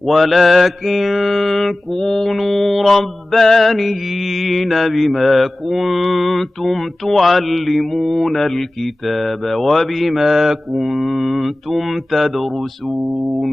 ولكن كونوا ربانيين بما كنتم تعلمون الكتاب وبما كنتم تدرسون.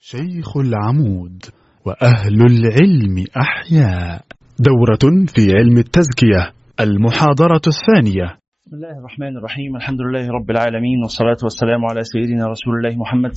شيخ العمود وأهل العلم أحياء. دورة في علم التزكية المحاضرة الثانية. بسم الله الرحمن الرحيم. الحمد لله رب العالمين والصلاة والسلام على سيدنا رسول الله محمد.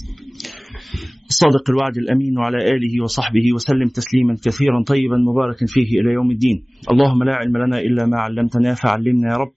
الصادق الوعد الأمين وعلى آله وصحبه وسلم تسليما كثيرا طيبا مباركا فيه إلى يوم الدين. اللهم لا علم لنا إلا ما علمتنا فعلمنا يا رب.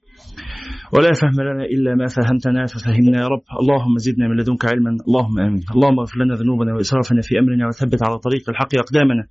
ولا فهم لنا إلا ما فهمتنا ففهمنا يا رب. اللهم زدنا من لدنك علما اللهم آمين. اللهم اغفر لنا ذنوبنا وإسرافنا في أمرنا وثبت على طريق الحق أقدامنا.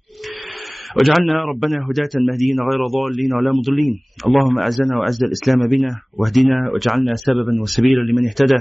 واجعلنا ربنا هداة مهديين غير ضالين ولا مضلين. اللهم أعزنا وأعز الإسلام بنا واهدنا واجعلنا سببا وسبيلا لمن اهتدى.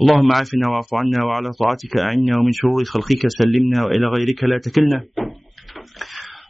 اللهم عافنا واعف عنا وعلى طاعتك أعنا ومن شرور خلقك سلمنا وإلى غيرك لا تكلنا.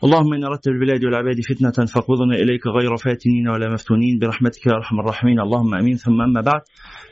اللهم إن أردت بالبلاد والعباد فتنة فاقبضنا إليك غير فاتنين ولا مفتونين برحمتك يا أرحم الراحمين. اللهم أمين. ثم أما بعد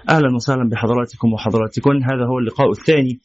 أهلا وسهلا بحضراتكم وحضراتكن هذا هو اللقاء الثاني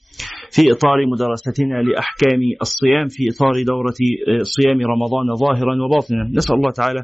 في إطار مدرستنا لأحكام الصيام في إطار دورة صيام رمضان ظاهرا وباطنا. نسأل الله تعالى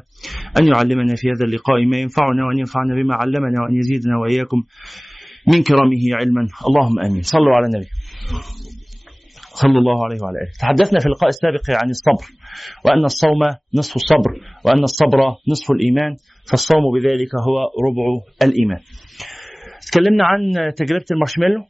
أن يعلمنا في هذا اللقاء ما ينفعنا وأن ينفعنا بما علمنا وأن يزيدنا وإياكم من كرمه علما. اللهم آمين. صلوا على النبي. صلى الله عليه وعلى آله. تحدثنا في اللقاء السابق عن الصبر وأن الصوم نصف الصبر وأن الصبر نصف الإيمان فالصوم بذلك هو ربع الإيمان. تكلمنا عن تجربة المارشميلو؟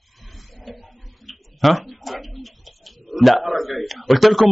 ها؟ لا. قلت لكم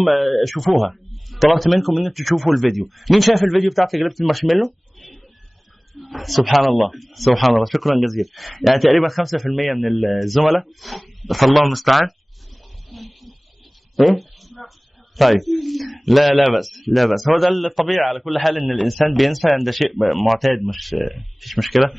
شوفوها. طلبت منكم ان أنتم تشوفوا الفيديو. مين شاف الفيديو بتاع تجربة المارشميلو؟ سبحان الله سبحان الله شكرا جزيلا. يعني تقريبا 5% من الزملاء فالله المستعان. إيه؟ طيب. لا لا بس لا بس هو ده الطبيعي على كل حال إن الإنسان بينسى ان ده شيء معتاد مش مفيش مشكلة.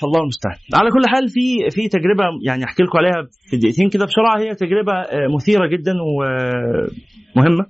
فالله المستعان. على كل حال في في تجربة يعني أحكي لكم عليها في دقيقتين كده بسرعة. هي تجربة مثيرة جدا ومهمة.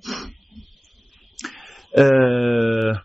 أه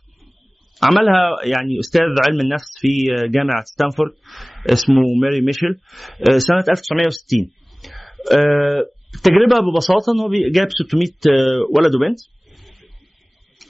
عملها يعني أستاذ علم النفس في جامعة ستانفورد اسمه ماري ميشيل سنة 1960 التجربه ببساطة إن هو جاب 600 ولد وبنت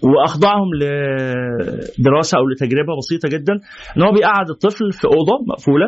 وأخضعهم لدراسة أو لتجربة بسيطة جدا. إن هو بيقعد الطفل في أوضة مقفولة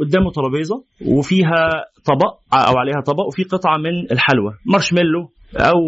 قدامه ترابيزة وفيها طبق أو عليها طبق وفي قطعة من الحلوى مارشميلو أو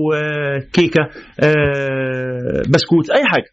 كيكة بسكوت أي حاجة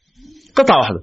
قطعة واحدة.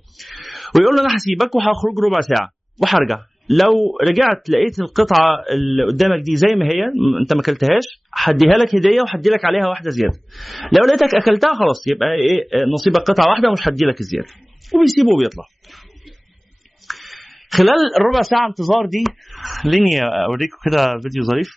ويقول له أنا هسيبك وهخرج ربع ساعة وهرجع. لو رجعت لقيت القطعة اللي قدامك دي زي ما هي انت ما اكلتهاش هديها لك هدية وهدي لك عليها واحدة زيادة. لو لقيتك أكلتها خلاص يبقى إيه نصيبك قطعة واحدة ومش هدي لك الزيادة. وبيسيبه وبيطلع. خلال الربع ساعة انتظار دي خليني أوريكم كده فيديو ظريف.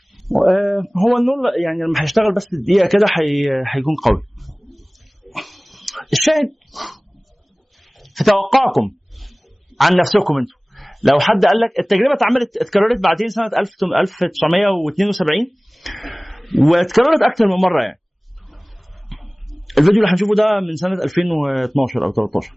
هو النور يعني لما هيشتغل بس دقيقة كده هيكون قوي. الشاهد في توقعكم عن نفسكم أنتم. لو حد قال لك التجربة اتعملت اتكررت بعدين سنة 1972 واتكررت أكثر من مرة يعني. الفيديو اللي هنشوفه ده من سنة 2012 أو 13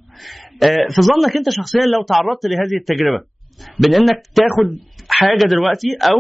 في ظنك أنت شخصيا لو تعرضت لهذه التجربة بين إنك تاخد حاجة دلوقتي أو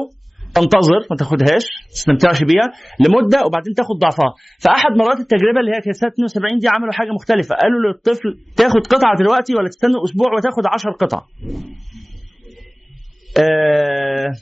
تنتظر ما تاخدهاش ما تستمتعش بيها لمدة وبعدين تاخد ضعفها. فأحد مرات التجربة اللي هي كانت سنة 72 دي عملوا حاجة مختلفة. قالوا للطفل تاخد قطعة دلوقتي ولا تستنى أسبوع وتاخد 10 قطع. أه...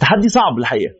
تحدي صعب الحقيقة.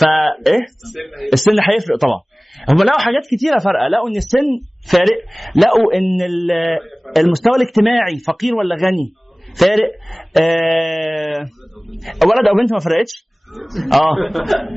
فا إيه؟ السن هيفرق. طبعا. هم لقوا حاجات كتيرة فارقة. لقوا إن السن فارق. لقوا إن المستوى الاجتماعي فقير ولا غني؟ فارق. آه ولد أو بنت ما فرقتش؟ آه.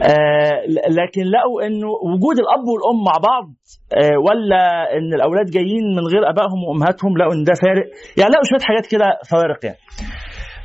آه لكن لقوا انه وجود الأب والأم مع بعض آه ولا إن الأولاد جايين من غير أبائهم وأمهاتهم لقوا إن ده فارق. يعني لقوا شوية حاجات كده فوارق يعني.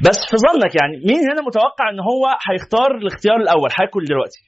بس في ظنك يعني مين هنا متوقع إن هو هيختار الاختيار الأول؟ هاكل دلوقتي.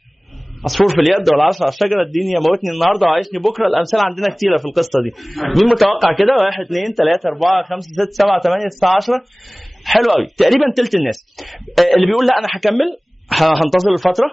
عصفور في اليد ولا عصا على الشجره الدنيا موتني النهارده وعايشني بكرة الامثال عندنا كتيرة في القصة دي. مين متوقع كده؟ واحد اثنين ثلاثة أربعة خمسة ستة سبعة ثمانيه تسعة 10 حلو قوي تقريبا تلت الناس. اللي بيقول لا أنا هكمل هنتظر الفترة.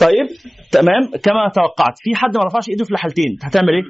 طيب تمام. كما توقعت. في حد ما رفعش ايده في الحالتين. هتعمل إيه؟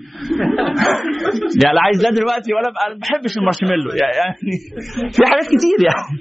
يعني لا عايز ده دلوقتي ولا أنا ما بحبش المارشميلو. يعني في حاجات كتير يعني.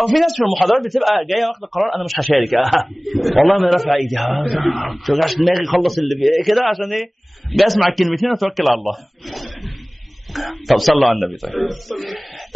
أو في ناس في المحاضرات بتبقى جاية واخدة قرار أنا مش هشارك. آه. والله ما رافع ايدي. آه، ما توجعش دماغي خلص اللي كده عشان إيه؟ جاي أسمع الكلمتين وأتوكل على الله. طب صلوا على النبي. طيب.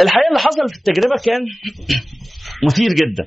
الحقيقة اللي حصل في التجربة كان مثير جدا.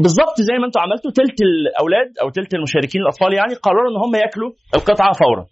بالظبط زي ما أنتم عملتوا تلت الأولاد أو تلت المشاركين الأطفال يعني قرروا إن هم يأكلوا القطعة فورا.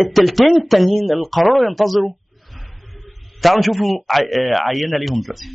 التلتين التانيين اللي قرروا ينتظروا تعالوا نشوفوا آه، عينة ليهم دلوقتي.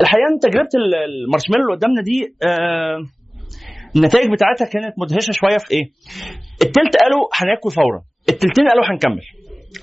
الحقيقة إن تجربة ال- المارشميلو اللي قدامنا دي آه، النتائج بتاعتها كانت مدهشة شوية في إيه؟ التلت قالوا هناكل فورا. التلتين قالوا هنكمل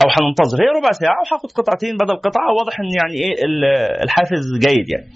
أو هننتظر. هي ربع ساعة وهاخد قطعتين بدل قطعة واضح إن يعني إيه ال- الحافز جيد يعني.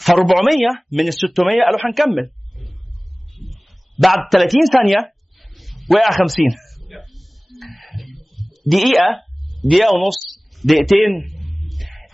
ف 400 من ال 600 قالوا هنكمل. بعد 30 ثانية وقع 50 دقيقة دقيقة ونص دقيقتين.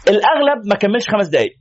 الأغلب ما كملش خمس دقائق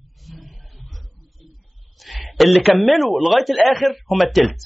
اللي كملوا لغاية الآخر هم التلت.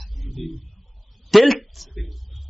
تلت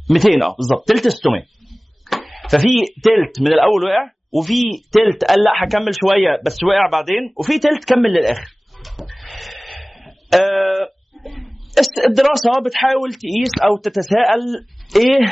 200 آه بالظبط. تلت 600 ففي تلت من الأول وقع وفي تلت قال لا هكمل شوية بس وقع بعدين وفي تلت كمل للآخر. الدراسة بتحاول تقيس أو تتساءل إيه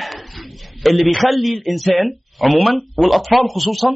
اللي بيخلي الإنسان عموما والأطفال خصوصا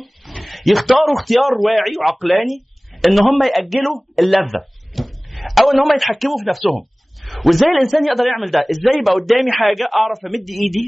يختاروا اختيار واعي وعقلاني إن هم يأجلوا اللذة أو إن هم يتحكموا في نفسهم. وإزاي الإنسان يقدر يعمل ده؟ إزاي يبقى قدامي حاجة أعرف أمد إيدي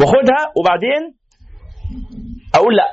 وأخدها وبعدين أقول لأ؟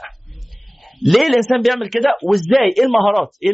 ليه الإنسان بيعمل كده؟ وإزاي؟ إيه المهارات؟ إيه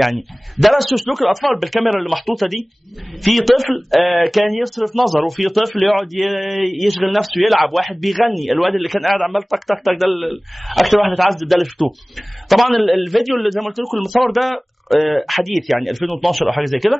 يعني درسوا سلوك الأطفال بالكاميرا اللي محطوطة دي. في طفل آه، كان يصرف نظره وفي طفل يقعد يشغل نفسه يلعب. واحد بيغني. الواد اللي كان قاعد عمال تك تك تك ده أكتر واحد اتعذب ده اللي شفتوه طبعا ال- الفيديو اللي زي ما قلت لكم المتصور ده آه، حديث يعني 2012 أو حاجة زي كده.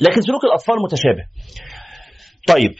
لكن سلوك الأطفال متشابه. طيب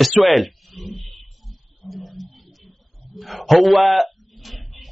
السؤال. هو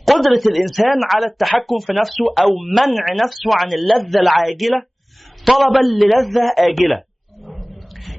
قدرة الإنسان على التحكم في نفسه أو منع نفسه عن اللذة العاجلة طلبا للذة آجلة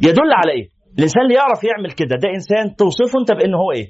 يدل على إيه؟ الإنسان اللي يعرف يعمل كده ده إنسان توصفه أنت بأنه هو إيه؟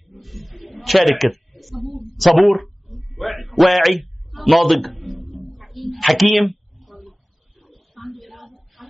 شارك كده صبور واعي ناضج حكيم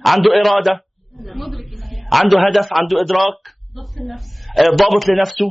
عنده إرادة عنده هدف عنده إدراك آه، ضابط لنفسه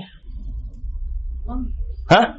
ها؟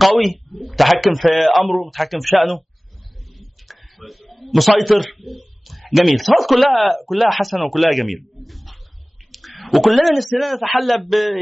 قوي. متحكم في أمره متحكم في شأنه. مسيطر. جميل. صفات كلها كلها حسنة وكلها جميلة. وكلنا نفسنا نتحلى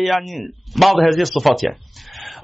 يعني بعض هذه الصفات يعني.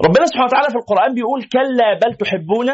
ربنا سبحانه وتعالى في القرآن بيقول كلا بل تحبون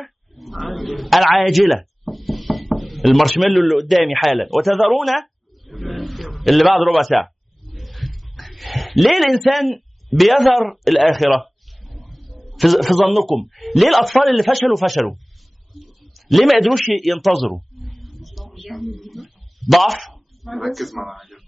العاجلة. المارشميلو اللي قدامي حالا. وتذرون اللي بعد ربع ساعة. ليه الإنسان بيذر الآخرة؟ في ظنكم. ليه الأطفال اللي فشلوا فشلوا؟ ليه ما قدروش ينتظروا؟ ضعف؟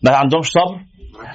ما عندهمش صبر؟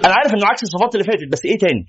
أنا عارف إنه عكس الصفات اللي فاتت بس إيه تاني؟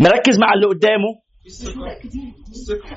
مركز مع اللي قدامه.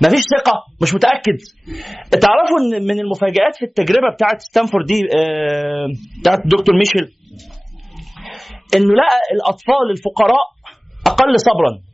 مفيش ثقة مش متأكد. تعرفوا إن من المفاجآت في التجربة بتاعت ستانفورد دي آه، بتاعت الدكتور ميشيل؟ إنه لقى الأطفال الفقراء أقل صبرا.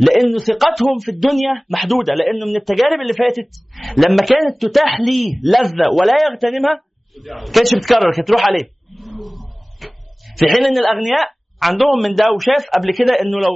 لأنه ثقتهم في الدنيا محدودة لأنه من التجارب اللي فاتت لما كانت تتاح ليه لذة ولا يغتنمها كانتش بتكرر كانت تروح عليه. في حين إن الأغنياء عندهم من ده وشاف قبل كده إنه لو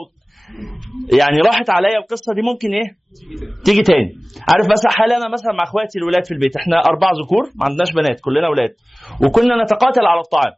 يعني راحت عليا القصة دي ممكن إيه؟ تيجي تاني. عارف مثلا حالي أنا مثلا مع إخواتي الولاد في البيت إحنا أربع ذكور ما عندناش بنات كلنا أولاد وكنا نتقاتل على الطعام.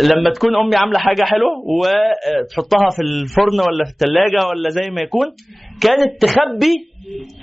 لما تكون أمي عاملة حاجة حلوة وتحطها في الفرن ولا في الثلاجه ولا زي ما يكون كانت تخبي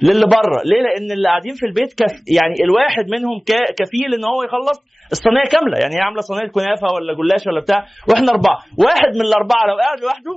للي بره. ليه؟ لأن اللي قاعدين في البيت كف يعني الواحد منهم كفيل إن هو يخلص الصينية كاملة. يعني هي عاملة صينية كنافة ولا جلاش ولا بتاع وإحنا أربعة. واحد من الأربعة لو قاعد لوحده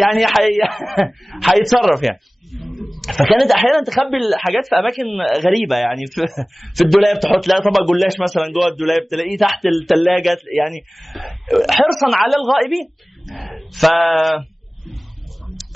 يعني حي... هيتصرف يعني. فكانت أحيانا تخبي الحاجات في أماكن غريبة يعني في, الدولاب تحط لها طبق جلاش مثلا جوه الدولاب تلاقيه تحت الثلاجه يعني حرصا على الغائبين. ف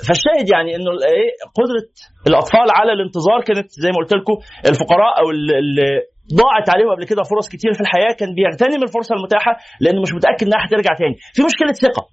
فالشاهد يعني إنه إيه قدرة الأطفال على الانتظار كانت زي ما قلت لكم الفقراء أو ال- ال- ضاعت عليه قبل كده فرص كتير في الحياة كان بيغتنم الفرصة المتاحة لأنه مش متأكد إنها هترجع تاني. في مشكلة ثقة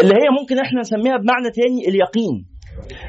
اللي هي ممكن إحنا نسميها بمعنى تاني اليقين.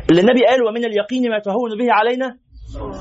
اللي النبي قال ومن اليقين ما تهون به علينا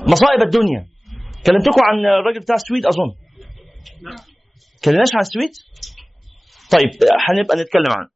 مصائب الدنيا. كلمتكم عن الراجل بتاع السويد أظن. كلمناش عن السويد؟ طيب هنبقى نتكلم عنه.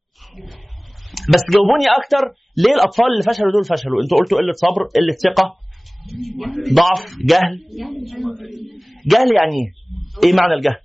بس جاوبوني أكتر ليه الأطفال اللي فشلوا دول فشلوا؟ أنتوا قلتوا قلة صبر قلة ثقة ضعف جهل. جهل يعني إيه؟ إيه معنى الجهل؟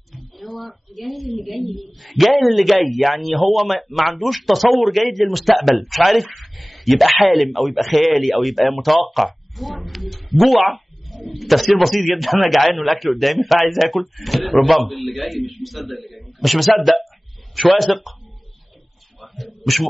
جاهل اللي جاي. جاهل اللي جاي يعني هو ما, ما عندوش تصور جيد للمستقبل. مش عارف يبقى حالم أو يبقى خيالي أو يبقى متوقع. جوع. تفسير بسيط جدا. أنا جعان والأكل قدامي فعايز آكل. ربما. اللي جاي مش مصدق اللي جاي. مش مصدق. مش واثق. مش م...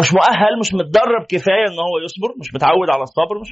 مش مؤهل مش متدرب كفاية إن هو يصبر. مش متعود على الصبر. مش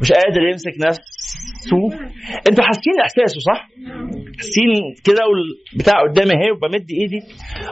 مش قادر يمسك نفسه. أنتوا حاسين إحساسه صح؟ حاسين كده والبتاع قدامي أهي وبمد إيدي.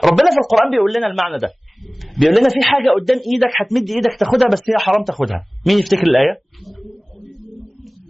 ربنا في القرآن بيقول لنا المعنى ده. بيقول لنا في حاجة قدام إيدك هتمد إيدك تاخدها بس هي حرام تاخدها. مين يفتكر الآية؟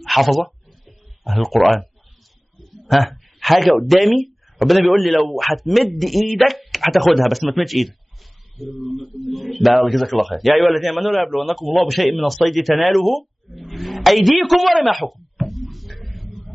حفظه أهل القرآن. ها حاجة قدامي ربنا بيقول لي لو هتمد إيدك هتاخدها بس ما تمدش إيدك. بقى جزاك الله خير. يا أيها الذين آمنوا لا الله بشيء من الصيد تناله أيديكم ورماحكم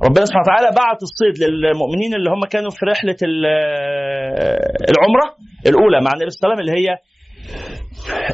ربنا سبحانه وتعالى بعت الصيد للمؤمنين اللي هم كانوا في رحلة ال- العمرة الأولى مع النبي صلى الله عليه وسلم اللي هي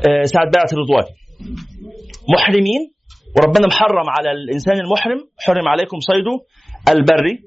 آه، ساعة بيعه الرضوان. محرمين وربنا محرم على الإنسان المحرم حرم عليكم صيده البري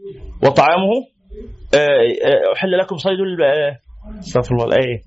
وطعامه. آه، آه، أحل لكم صيد استغفر الله الايه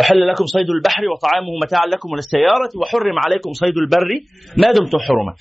أحل لكم صيد البحر وطعامه متاعا لكم وللسيارة وحرم عليكم صيد البر ما دمتم حرما.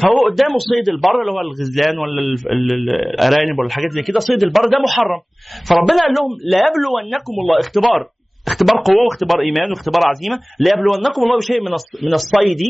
فهو قدامه صيد البر اللي هو الغزلان ولا ال- ال- ال- الأرانب ولا الحاجات زي كده صيد البر ده محرم. فربنا قال لهم ليبلونكم الله اختبار اختبار قوة واختبار إيمان واختبار عزيمة ليبلونكم الله بشيء من من الصيد.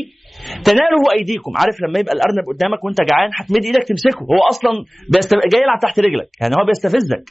تناله أيديكم. عارف لما يبقى الأرنب قدامك وأنت جعان هتمد إيدك تمسكه. هو أصلا بيست... جاي يلعب تحت رجلك. يعني هو بيستفزك.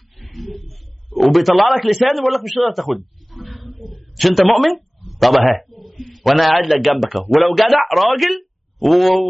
وبيطلع لك لسان ويقول لك مش هتقدر تاخده مش انت مؤمن؟ طب ها. وأنا قاعد لك جنبك أهو. ولو جدع راجل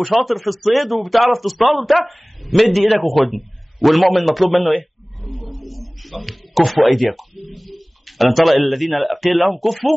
وشاطر في الصيد وبتعرف تصطاد وبتاع مد إيدك وخدني. والمؤمن مطلوب منه إيه؟ كفوا أيديكم. ألم ترى الذين قيل لهم كفوا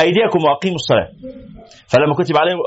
أيديكم وأقيموا الصلاة. فلما كتب عليهم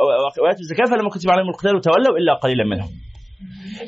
وآتوا الزكاة فلما كتب عليهم القتال تولوا إلا قليلا منهم.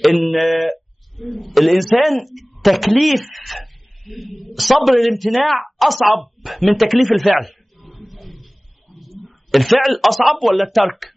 إن الإنسان تكليف صبر الامتناع أصعب من تكليف الفعل. الفعل أصعب ولا الترك؟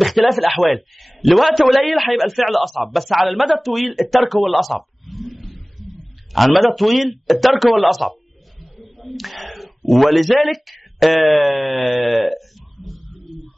باختلاف الأحوال. لوقت قليل هيبقى الفعل أصعب بس على المدى الطويل الترك هو اللي أصعب. على المدى الطويل الترك هو اللي أصعب. ولذلك آه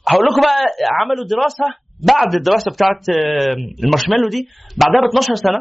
هقول لكم بقى عملوا دراسة بعد الدراسة بتاعت آه، المارشميلو دي بعدها ب 12 سنة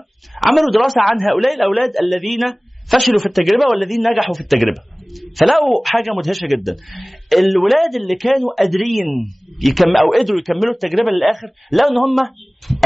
عملوا دراسة عن هؤلاء الأولاد الذين فشلوا في التجربة والذين نجحوا في التجربة. فلقوا حاجة مدهشة جدا الولاد اللي كانوا قادرين يكم أو قدروا يكملوا التجربة للآخر لقوا إن هم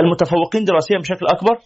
المتفوقين دراسيا بشكل أكبر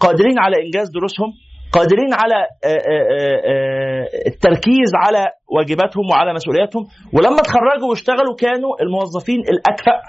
قادرين على إنجاز دروسهم قادرين على آه، آه، آه، التركيز على واجباتهم وعلى مسؤولياتهم ولما اتخرجوا واشتغلوا كانوا الموظفين الأكفأ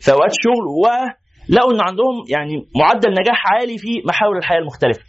في أوقات الشغل ولقوا إن عندهم يعني معدل نجاح عالي في محاور الحياة المختلفة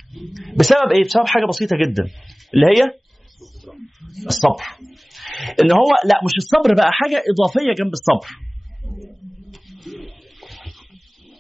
بسبب إيه؟ بسبب حاجة بسيطة جدا اللي هي الصبر إن هو لا مش الصبر بقى حاجة إضافية جنب الصبر.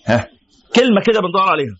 ها؟ كلمة كده بندور عليها.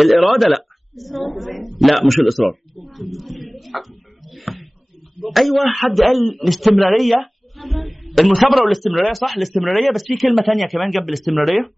الإرادة لا. لا مش الإصرار. أيوه حد قال الاستمرارية. المثابرة والاستمرارية صح الاستمرارية بس في كلمة تانية كمان جنب الاستمرارية.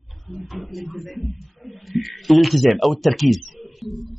الالتزام أو التركيز.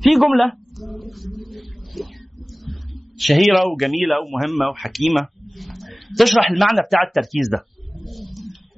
في جملة. شهيرة وجميلة ومهمة وحكيمة. تشرح المعنى بتاع التركيز ده.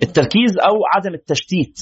التركيز أو عدم التشتيت.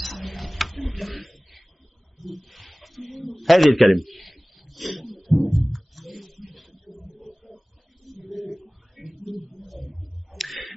هذه الكلمة.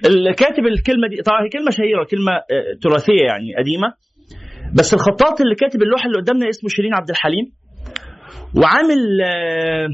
الكاتب الكلمة دي طبعا هي كلمة شهيرة كلمة آه، تراثية يعني قديمة. بس الخطاط اللي كاتب اللوحة اللي قدامنا اسمه شيرين عبد الحليم. وعامل آه،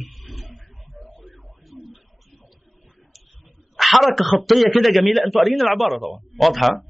حركة خطية كده جميلة. أنتوا قاريين العبارة طبعا. واضحة؟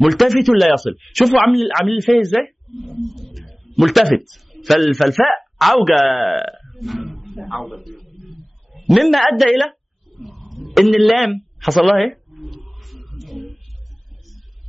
ملتفت لا يصل؟ شوفوا عامل عاملين الفاء إزاي. ملتفت. فال- فالفاء عوجة. مما أدى إلى إن اللام حصل لها إيه؟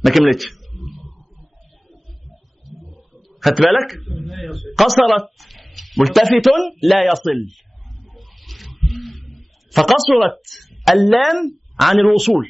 ما كملتش. خدت بالك؟ قصرت. ملتفت لا يصل. فقصرت. اللام عن الوصول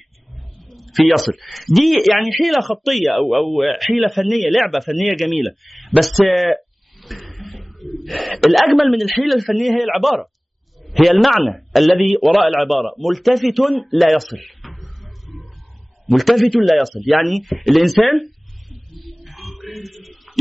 في يصل. دي يعني حيلة خطية أو أو حيلة فنية لعبة فنية جميلة. بس آه، الأجمل من الحيلة الفنية هي العبارة. هي المعنى الذي وراء العبارة. ملتفت لا يصل. ملتفت لا يصل. يعني الإنسان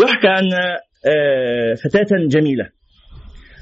يحكى أن آه، فتاة جميلة.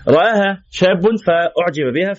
رآها شاب فأعجب بها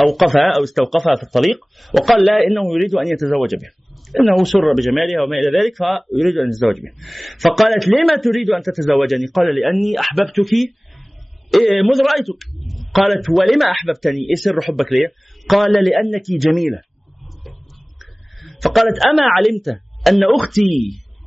فأوقفها أو استوقفها في الطريق وقال لها إنه يريد أن يتزوج بها. إنه سر بجمالها وما إلى ذلك فيريد أن يتزوج بها. فقالت لما تريد أن تتزوجني؟ قال لأني أحببتك. إيه، مذ رأيتك؟ قالت ولما أحببتني؟ إيه سر حبك لي قال لأنك جميلة. فقالت أما علمت أن أختي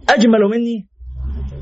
أجمل مني؟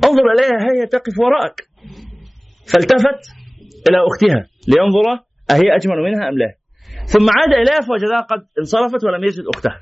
انظر إليها هي تقف وراءك. فالتفت إلى أختها لينظر أهي أجمل منها أم لا؟ ثم عاد إليها فوجدها قد انصرفت ولم يجد أختها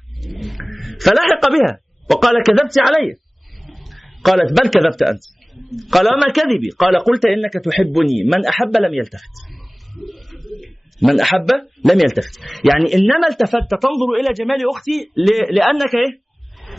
فلحق بها وقال كذبت علي. قالت بل كذبت أنت. قال وما كذبي؟ قال قلت إنك تحبني. من أحب لم يلتفت. من أحب لم يلتفت. يعني إنما التفت تنظر إلى جمال أختي لأنك إيه؟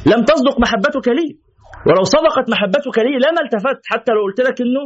لم تصدق محبتك لي. ولو صدقت محبتك لي لما التفت. حتى لو قلت لك إنه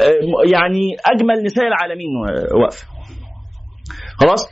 آه، يعني أجمل نساء العالمين. واقفة خلاص؟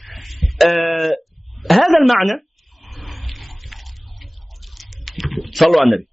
آه هذا المعنى صلوا على النبي.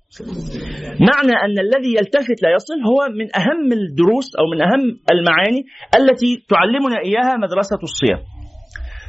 معنى أن الذي يلتفت لا يصل هو من أهم الدروس أو من أهم المعاني التي تعلمنا إياها مدرسة الصيام.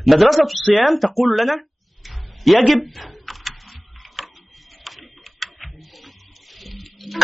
مدرسة الصيام تقول لنا يجب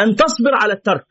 أن تصبر على الترك.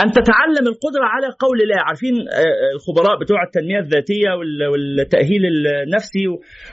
أن تتعلم القدرة على قول لا عارفين آه، آه، الخبراء بتوع التنمية الذاتية وال- والتأهيل النفسي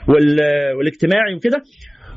وال- والاجتماعي وكده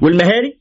والمهاري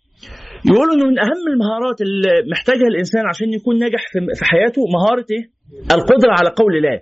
يقولوا إنه من أهم المهارات اللي محتاجها الإنسان عشان يكون ناجح في حياته مهارة إيه؟ القدرة على قول لا.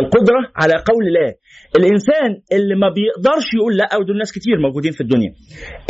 القدرة على قول لا. الإنسان اللي ما بيقدرش يقول لا ودول ناس كتير موجودين في الدنيا.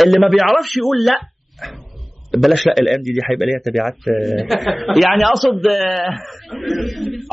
اللي ما بيعرفش يقول لا بلاش لا الأيام دي دي هيبقى ليها تبعات آه، يعني أقصد آه،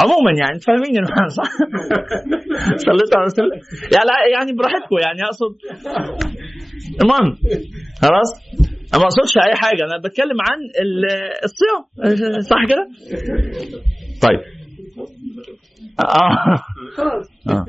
عموما يعني أنت فاهمين صح؟ صليت على الله. يعني يعني براحتكم يعني أقصد. المهم خلاص؟ أنا ما أقصدش أي حاجة أنا بتكلم عن ال- الصيام. صح كده؟ طيب. آه. آه.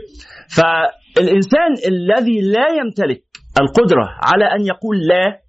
فالإنسان الذي لا يمتلك القدرة على أن يقول لا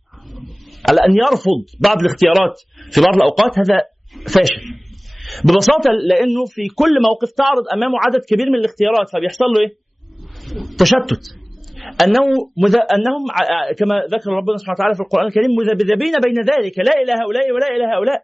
على أن يرفض بعض الاختيارات في بعض الأوقات هذا فاشل ببساطة لأنه في كل موقف تعرض أمامه عدد كبير من الاختيارات فبيحصل له إيه؟ تشتت أنه مذ... أنهم ع- كما ذكر ربنا سبحانه وتعالى في القرآن الكريم مذبذبين بين ذلك لا إلى هؤلاء ولا إلى هؤلاء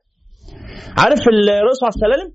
عارف الرؤوس على السلالم؟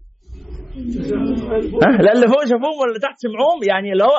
ها لا اللي فوق شافوهم ولا تحت سمعوهم يعني اللي هو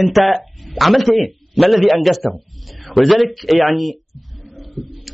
أنت عملت إيه؟ ما الذي أنجزته؟ ولذلك يعني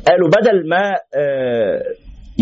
قالوا بدل ما آه،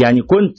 يعني كنت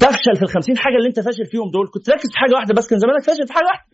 تفشل في الخمسين حاجة اللي انت فاشل فيهم دول كنت ركز في حاجة واحدة بس كان زمانك فاشل في حاجة واحدة.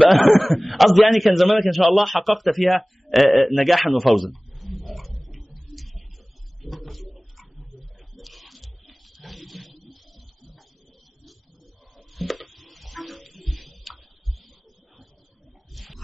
بقى- قصدي يعني كان زمانك إن شاء الله حققت فيها آه، آه، نجاحا وفوزا.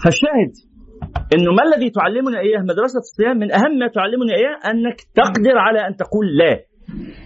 فالشاهد إنه ما الذي تعلمنا إياه مدرسة الصيام من أهم ما تعلمنا إياه أنك تقدر على أن تقول لا.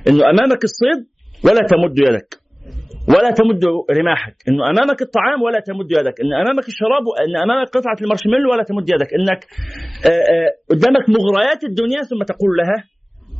إنه أمامك الصيد ولا تمد يدك ولا تمد رماحك. إنه أمامك الطعام ولا تمد يدك. إن أمامك الشراب إن أمامك قطعة المارشميلو ولا تمد يدك. إنك آه، آه، قدامك مغريات الدنيا ثم تقول لها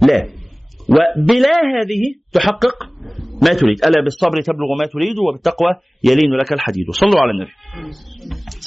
لا. وبلا هذه تحقق ما تريد. ألا بالصبر تبلغ ما تريد وبالتقوى يلين لك الحديد. صلوا على النبي.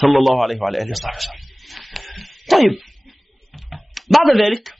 صلى الله عليه وعلى آله وصحبه وسلم. طيب. بعد ذلك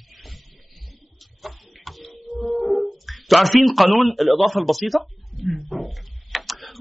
تعرفين قانون الإضافة البسيطة؟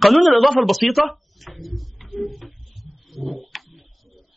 قانون الإضافة البسيطة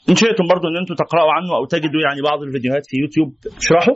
إن شئتم برضو أن أنتم تقرأوا عنه أو تجدوا يعني بعض الفيديوهات في يوتيوب تشرحه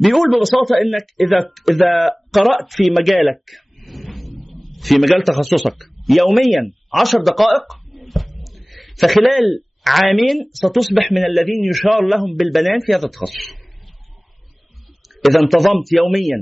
بيقول ببساطة إنك إذا إذا قرأت في مجالك في مجال تخصصك يوميا عشر دقائق فخلال عامين ستصبح من الذين يشار لهم بالبنان في هذا التخصص. إذا انتظمت يوميا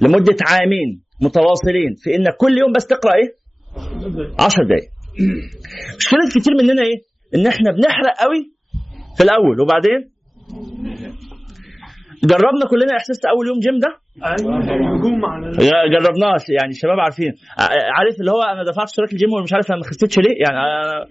لمدة عامين متواصلين في انك كل يوم بس تقرأ إيه؟ 10 دقائق مشكله كتير مننا إيه؟ إن إحنا بنحرق قوي في الأول وبعدين جربنا كلنا إحساس اول يوم جيم ده؟ يا- جربناش يعني الشباب عارفين. عارف اللي هو أنا دفعت اشتراك الجيم ومش عارف أنا ما خسيتش ليه؟ يعني أنا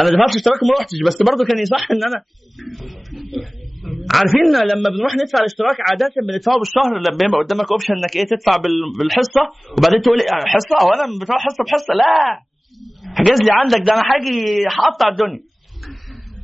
أنا دفعت اشتراك وما رحتش بس برضه كان يصح إن أنا عارفين لما بنروح ندفع الاشتراك عادة بندفعه بالشهر لما يبقى قدامك اوبشن إنك إيه تدفع بال- بالحصة وبعدين تقول إيه، حصة؟ هو أنا بدفع حصة بحصة. لا! حجز لي عندك ده أنا هاجي هقطع الدنيا.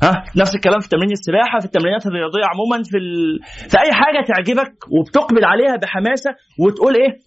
ها؟ نفس الكلام في تمرين السباحة في التمرينات الرياضية عموما في ال... في أي حاجة تعجبك وبتقبل عليها بحماسة وتقول إيه؟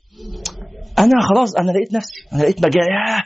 أنا خلاص أنا لقيت نفسي أنا لقيت مجال ياه!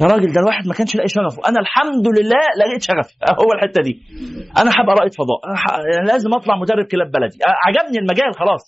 يا راجل ده الواحد ما كانش لاقي شغفه. أنا الحمد لله لقيت شغفي. هو الحتة دي. أنا حابب رائد فضاء. أنا, ح... لازم أطلع مدرب كلاب بلدي. عجبني المجال خلاص.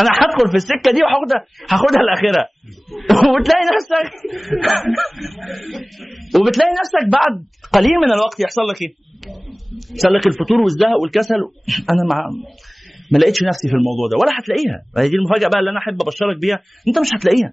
أنا هدخل في السكة دي وهاخدها هاخدها لآخرها. وبتلاقي نفسك وبتلاقي نفسك بعد قليل من الوقت يحصل لك إيه؟ يحصل لك الفتور والزهق والكسل. أنا مع ما لقيتش نفسي في الموضوع ده ولا هتلاقيها. هي دي المفاجأة بقى اللي أنا أحب أبشرك بيها. أنت مش هتلاقيها.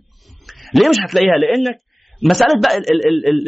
ليه مش هتلاقيها؟ لأنك مسألة بقى ال ال ال ال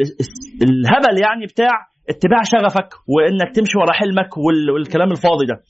الهبل يعني بتاع اتباع شغفك وإنك تمشي ورا حلمك وال والكلام الفاضي ده.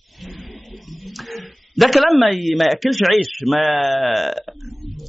ده كلام ما ي- ما يأكلش عيش ما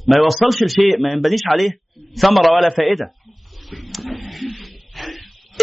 ما يوصلش لشيء ما ينبنيش عليه ثمرة ولا فائدة.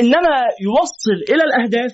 إنما يوصل إلى الأهداف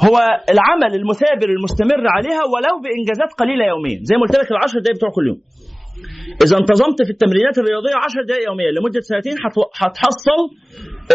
هو العمل المثابر المستمر عليها ولو بإنجازات قليلة يوميا زي ما قلت لك العشر دقائق بتوع كل يوم. إذا انتظمت في التمرينات الرياضية 10 دقائق يوميا لمدة سنتين هتحصل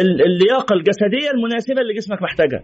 ال- اللياقة الجسدية المناسبة اللي جسمك محتاجها.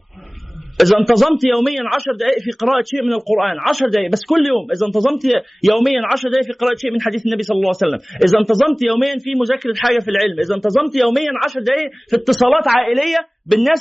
إذا انتظمت يوميا 10 دقائق في قراءة شيء من القرآن 10 دقائق بس كل يوم. إذا انتظمت يوميا 10 دقائق في قراءة شيء من حديث النبي صلى الله عليه وسلم. إذا انتظمت يوميا في مذاكرة حاجة في العلم. إذا انتظمت يوميا 10 دقائق في اتصالات عائلية بالناس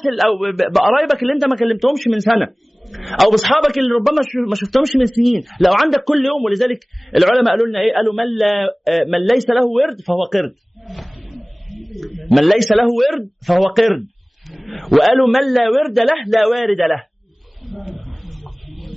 ب- بقرايبك اللي أنت ما كلمتهمش من سنة. أو باصحابك اللي ربما ما شفتهمش من سنين. لو عندك كل يوم ولذلك العلماء قالوا لنا إيه؟ قالوا من لا آه، من ليس له ورد فهو قرد. من ليس له ورد فهو قرد. وقالوا من لا ورد له لا وارد له.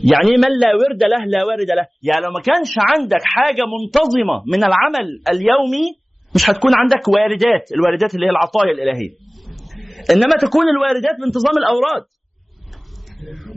يعني إيه من لا ورد له لا وارد له؟ يعني لو ما كانش عندك حاجة منتظمة من العمل اليومي مش هتكون عندك واردات الواردات اللي هي العطايا الإلهية. إنما تكون الواردات بانتظام الأوراد.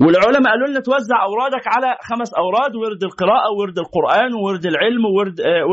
والعلماء قالوا لنا توزع أورادك على خمس أوراد ورد القراءة وورد القرآن وورد العلم وورد آه،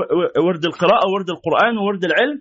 ورد القراءة وورد القرآن وورد العلم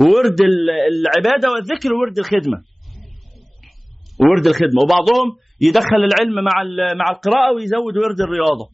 وورد ال- العبادة والذكر وورد الخدمة. ورد الخدمة. وبعضهم يدخل العلم مع مع القراءة ويزود ورد الرياضة.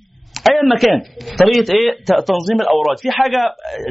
ايا ما كان. طريقة إيه؟ تنظيم الأوراد. في حاجة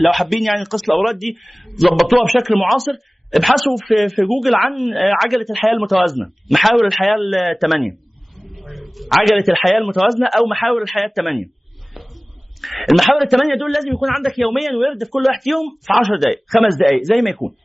لو حابين يعني قصة الأوراد دي ظبطوها بشكل معاصر. ابحثوا في في جوجل عن عجلة الحياة المتوازنة محاور الحياة الثمانيه عجلة الحياة المتوازنة أو محاور الحياة الثمانيه المحاور الثمانيه دول لازم يكون عندك يوميا ورد في كل واحد فيهم في 10 دقائق خمس دقائق زي ما يكون.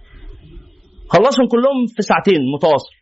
خلصهم كلهم في ساعتين متواصل.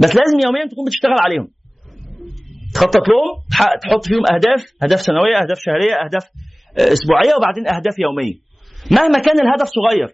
بس لازم يوميا تكون بتشتغل عليهم. تخطط لهم تح- تحط فيهم أهداف أهداف سنوية أهداف شهرية أهداف آه، أسبوعية وبعدين أهداف يومية. مهما كان الهدف صغير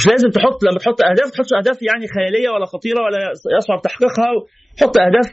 مش لازم تحط لما تحط أهداف تحط أهداف يعني خيالية ولا خطيرة ولا يصعب تحقيقها حط أهداف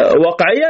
آه، واقعية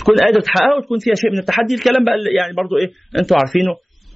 تكون قادر تحققها وتكون فيها شيء من التحدي. الكلام بقى يعني برضو إيه أنتوا عارفينه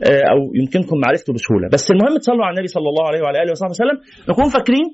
آه، أو يمكنكم معرفته بسهولة. بس المهم تصلوا على النبي صلى الله عليه وعلى آله وصحبه وسلم. نكون فاكرين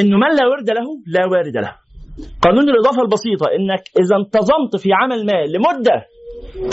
إنه من لا ورد له لا وارد له. قانون الإضافة البسيطة إنك إذا انتظمت في عمل ما لمدة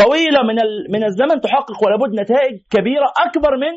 طويلة من من الزمن تحقق ولا بد نتائج كبيرة أكبر من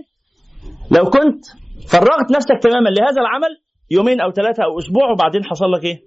لو كنت فرغت نفسك تماما لهذا العمل يومين أو ثلاثة أو أسبوع وبعدين حصل لك إيه؟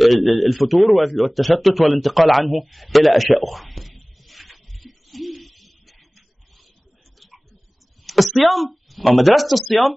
ال- ال- الفتور والتشتت والانتقال عنه إلى أشياء أخرى. الصيام أو مدرسة الصيام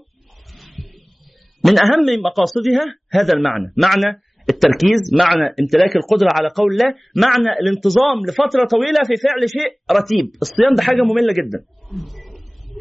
من أهم مقاصدها هذا المعنى، معنى التركيز، معنى امتلاك القدرة على قول الله، معنى الانتظام لفترة طويلة في فعل شيء رتيب، الصيام ده حاجة مملة جدا.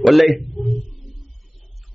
ولا إيه؟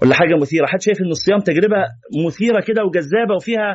ولا حاجة مثيرة، حد شايف إن الصيام تجربة مثيرة كده وجذابة وفيها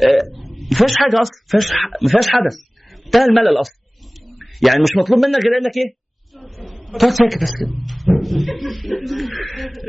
آه، ما فيهاش حاجة أصلا، ما فيهاش حدث. انتهى الملل أصلا. يعني مش مطلوب منك غير إنك إيه تقعد ساكت بس كده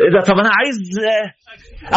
إيه ده طب أنا عايز آه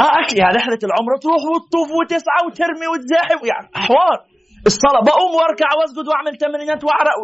آه أكل يعني رحلة العمرة تروح وتطوف وتسعى وترمي وتزاحم يعني حوار الصلاة بقوم وأركع وأسجد وأعمل تمرينات وأعرق.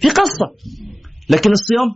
في قصة لكن الصيام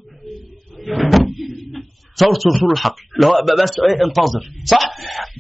ثورة صرصور الحقل اللي هو بس إيه انتظر صح؟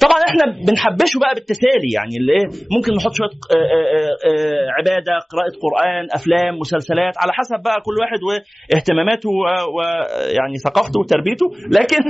طبعا إحنا بنحبشه بقى بالتسالي يعني اللي إيه ممكن نحط شوية آه، آه، آه، عبادة قراءة قرآن أفلام مسلسلات على حسب بقى كل واحد واهتماماته ويعني ثقافته وتربيته لكن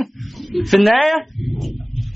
في النهاية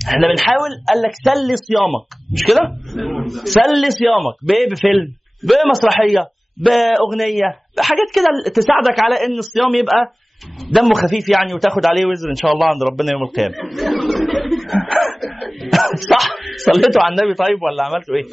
إحنا بنحاول قال لك سلي صيامك مش كده؟ سلي صيامك بإيه؟ بفيلم بمسرحية بأغنية حاجات كده تساعدك على إن الصيام يبقى دمه خفيف يعني وتاخد عليه وزر إن شاء الله عند ربنا يوم القيامة. صح؟ صليتوا على النبي طيب ولا عملتوا إيه؟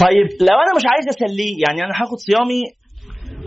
طيب لو أنا مش عايز أسليه يعني أنا هاخد صيامي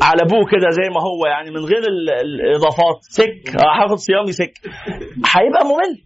على أبوه كده زي ما هو يعني من غير ال- الإضافات. سك. آه، هاخد صيامي سك. هيبقى ممل.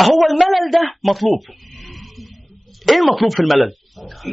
هو الملل ده مطلوب. إيه المطلوب في الملل؟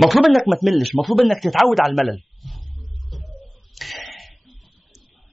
مطلوب إنك ما تملش مطلوب إنك تتعود على الملل.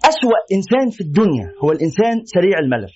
أسوأ إنسان في الدنيا هو الإنسان سريع الملل.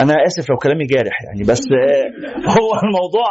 أنا آسف لو كلامي جارح يعني بس هو الموضوع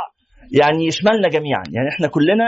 يعني يشملنا جميعا. يعني إحنا كلنا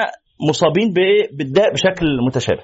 مصابين؟ بالداء بشكل متشابه.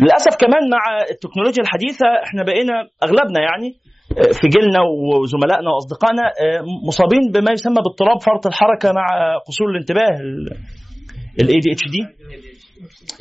للأسف كمان مع التكنولوجيا الحديثة إحنا بقينا أغلبنا يعني آه، في جيلنا وزملائنا وأصدقائنا آه، مصابين بما يسمى باضطراب فرط الحركة مع قصور الانتباه ال ADHD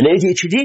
ال ADHD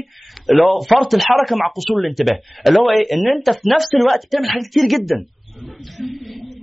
اللي هو فرط الحركة مع قصور الانتباه. اللي هو إيه؟ إن أنت في نفس الوقت بتعمل حاجات كتير جدا.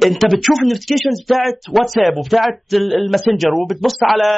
أنت بتشوف ال notifications بتاعت واتساب وبتاعت ال- الماسنجر وبتبص على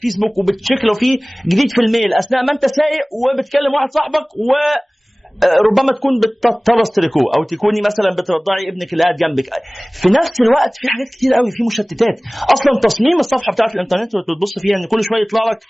فيسبوك وبت check لو في جديد في ال mail. أثناء ما أنت سايق وبتكلم واحد صاحبك و ربما تكون بتطرزي تريكو أو تكوني مثلا بترضعي ابنك اللي قاعد جنبك. في نفس الوقت في حاجات كتير قوي في مشتتات. أصلا تصميم الصفحة بتاعت الإنترنت اللي بتبص فيها إن كل شوية يطلع لك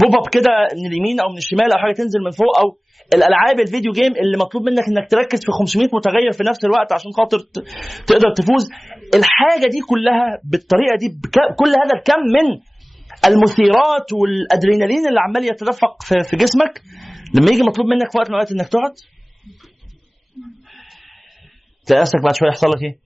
pop up كده من اليمين أو من الشمال أو حاجة تنزل من فوق أو الألعاب ال video game اللي مطلوب منك إنك تركز في 500 متغير في نفس الوقت عشان خاطر تقدر تفوز. الحاجة دي كلها بالطريقة دي كل هذا الكم من المثيرات والأدرينالين اللي عمال يتدفق في جسمك لما يجي مطلوب منك في وقت من الاوقات إنك تقعد؟ تلاقي نفسك بعد شوية يحصل لك إيه؟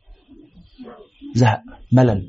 زهق ملل.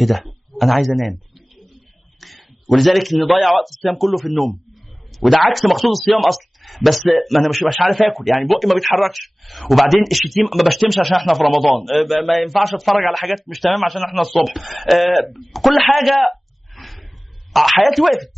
إيه ده؟ أنا عايز أنام. ولذلك نضيع وقت الصيام كله في النوم. وده عكس مقصود الصيام أصلا. بس ما أنا مش مش عارف آكل. يعني بقي ما بيتحركش. وبعدين الشتيم ما بشتمش عشان إحنا في رمضان. آه، ما ينفعش أتفرج على حاجات مش تمام عشان إحنا الصبح. آه، كل حاجة آه، حياتي وقفت.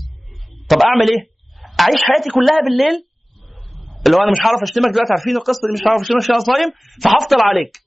طب أعمل إيه؟ أعيش حياتي كلها بالليل؟ اللي هو أنا مش هعرف أشتمك دلوقتي عارفين القصة دي؟ مش هعرف أشتمك عشان أنا صايم فهفطر عليك.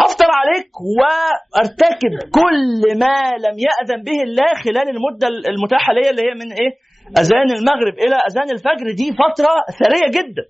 هفطر عليك وأرتكب كل ما لم يأذن به الله خلال المدة المتاحة ليا اللي هي من إيه؟ أذان المغرب إلى أذان الفجر. دي فترة ثرية جدا.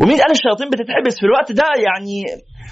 ومين قال الشياطين بتتحبس في الوقت ده؟ يعني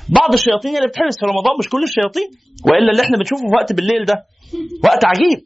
بعض الشياطين اللي بتحبس في رمضان مش كل الشياطين. وإلا اللي إحنا بنشوفه في وقت بالليل ده وقت عجيب.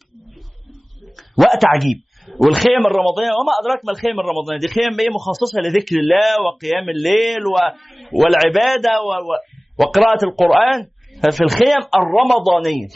وقت عجيب. والخيم الرمضانية وما أدراك ما الخيم الرمضانية دي خيم إيه مخصصة لذكر الله وقيام الليل و... والعبادة و... و... وقراءة القرآن؟ في الخيم الرمضانية.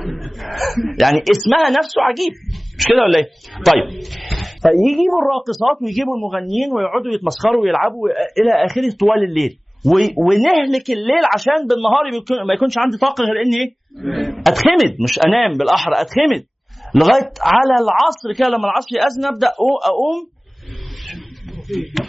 يعني اسمها نفسه عجيب. مش كده ولا إيه؟ طيب. فيجيبوا الراقصات ويجيبوا المغنيين ويقعدوا يتمسخروا ويلعبوا إلى اخره طوال الليل. ونهلك الليل عشان بالنهار ما يكونش عندي طاقة غير إني إيه؟ أتخمد. مش أنام بالأحرى أتخمد. لغاية على العصر كده لما العصر يأذن أبدأ أقوم.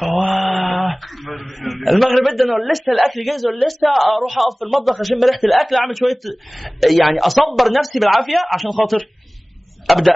آه. المغرب ادن ولا لسه الأكل جاهز ولا لسه؟ أروح أقف في المطبخ أشم ريحة الأكل أعمل شوية يعني أصبر نفسي بالعافية عشان خاطر أبدأ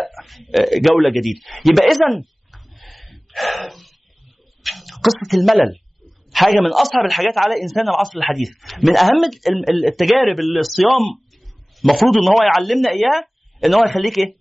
جولة جديدة. يبقى إذا قصة الملل حاجة من أصعب الحاجات على إنسان العصر الحديث. من أهم ال- ال- التجارب اللي الصيام المفروض إن هو يعلمنا إياها إن هو يخليك إيه؟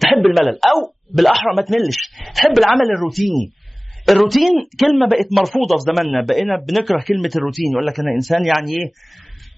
تحب الملل أو بالأحرى ما تملش. تحب العمل الروتيني. الروتين كلمة بقت مرفوضة في زماننا. بقينا بنكره كلمة الروتين. يقول لك أنا إنسان يعني إيه؟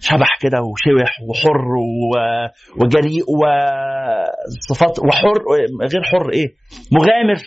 شبح كده وشوح وحر وجريء وصفات وحر غير حر إيه؟ مغامر.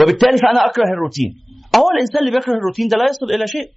وبالتالي فأنا أكره الروتين. أهو الإنسان اللي بيكره الروتين ده لا يصل إلى شيء.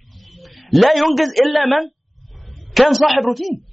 لا ينجز إلا من كان صاحب روتين.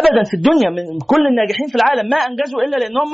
ابدا في الدنيا من كل الناجحين في العالم ما أنجزوا إلا لأن هم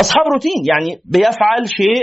أصحاب روتين. يعني بيفعل شيء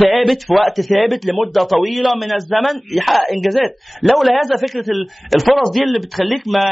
ثابت في وقت ثابت لمدة طويلة من الزمن يحقق إنجازات. لولا هذا فكرة ال- الفرص دي اللي بتخليك ما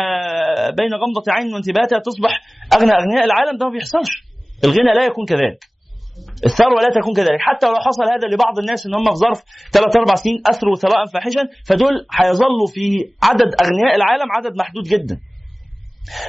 بين غمضة عين وانتباهها تصبح أغنى أغنياء العالم ده ما بيحصلش. الغنى لا يكون كذلك. الثروة لا تكون كذلك. حتى لو حصل هذا لبعض الناس إن هم في ظرف ثلاث أربع سنين أثروا ثراء فاحشا فدول هيظلوا في عدد أغنياء العالم عدد محدود جدا.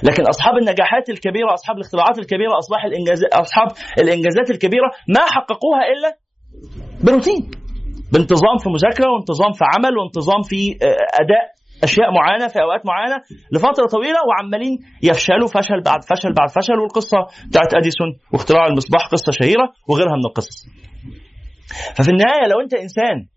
لكن أصحاب النجاحات الكبيرة أصحاب الاختراعات الكبيرة اصبح الانجاز أصحاب الإنجازات الكبيرة ما حققوها إلا بروتين بانتظام في مذاكرة وانتظام في عمل وانتظام في آه، أداء أشياء معينة في أوقات معينة لفترة طويلة وعمالين يفشلوا فشل بعد فشل بعد فشل والقصة بتاعت أديسون واختراع المصباح قصة شهيرة وغيرها من القصص. ففي النهاية لو أنت إنسان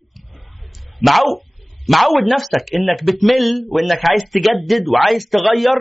معو معود نفسك إنك بتمل وإنك عايز تجدد وعايز تغير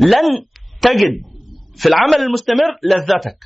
لن تجد في العمل المستمر لذتك.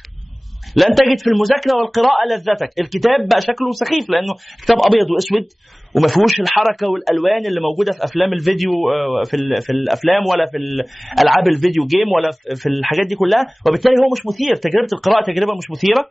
لن تجد في المذاكرة والقراءة لذتك. الكتاب بقى شكله سخيف لأنه كتاب أبيض وأسود وما فيهوش الحركة والألوان اللي موجودة في أفلام الفيديو آه، في في الأفلام ولا في ال- العاب الفيديو جيم ولا في- الحاجات دي كلها. وبالتالي هو مش مثير. تجربة القراءة تجربة مش مثيرة.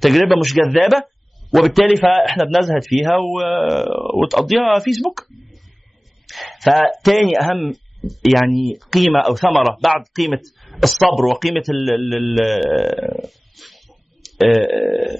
تجربة مش جذابة. وبالتالي فإحنا بنزهد فيها و... وتقضيها فيسبوك. فتاني أهم يعني قيمة أو ثمرة بعد قيمة الصبر وقيمة ال... ال... آه،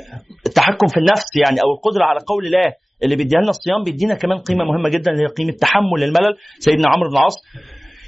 التحكم في النفس يعني أو القدرة على قول الله اللي بيديها لنا الصيام بيدينا كمان قيمة مهمة جدا اللي هي قيمة تحمل الملل. سيدنا عمرو بن العاص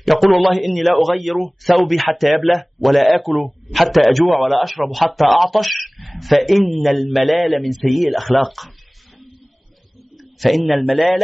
يقول والله إني لا أغير ثوبي حتى يبلى ولا آكل حتى أجوع ولا أشرب حتى أعطش. فإن الملال من سيء الأخلاق. فإن الملال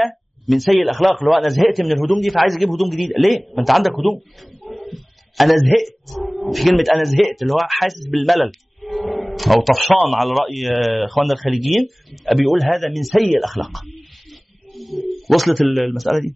من سيء الأخلاق اللي هو أنا زهقت من الهدوم دي فعايز أجيب هدوم جديدة. ليه؟ ما أنت عندك هدوم. أنا زهقت. في كلمة أنا زهقت اللي هو حاسس بالملل. أو طفشان على رأي آه، إخواننا الخليجيين بيقول هذا من سيء الأخلاق. وصلت المسألة دي؟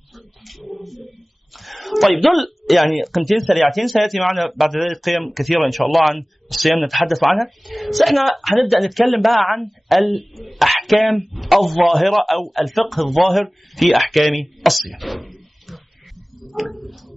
طيب دول يعني قيمتين سريعتين سيأتي معنا بعد ذلك قيم كثيرة إن شاء الله عن الصيام نتحدث عنها. بس إحنا هنبدأ نتكلم بقى عن الأحكام الظاهرة أو الفقه الظاهر في أحكام الصيام.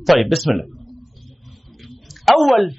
طيب بسم الله. أول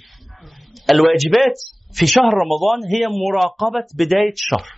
الواجبات في شهر رمضان هي مراقبة بداية الشهر.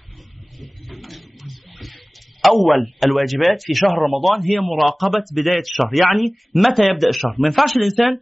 أول الواجبات في شهر رمضان هي مراقبة بداية الشهر يعني متى يبدأ الشهر. ما ينفعش الإنسان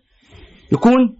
يكون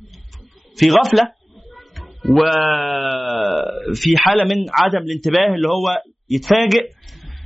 في غفلة وفي حالة من عدم الانتباه اللي هو يتفاجئ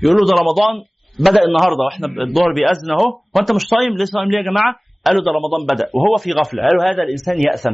يقول له ده رمضان بدأ النهارده وإحنا الظهر بيأذن أهو وأنت مش صايم ليه صايم ليه يا جماعة؟ قالوا ده رمضان بدأ وهو في غفلة قالوا هذا الإنسان يأثم.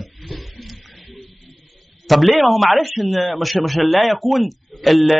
طب ليه؟ ما هو معرفش إن مش مش لا يكون ال-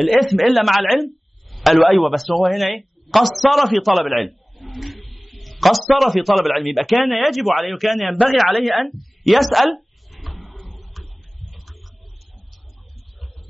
الإثم إلا مع العلم. قالوا أيوه بس هو هنا إيه؟ قصر في طلب العلم. قصر في طلب العلم. يبقى كان يجب عليه وكان ينبغي عليه أن يسأل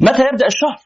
متى يبدأ الشهر.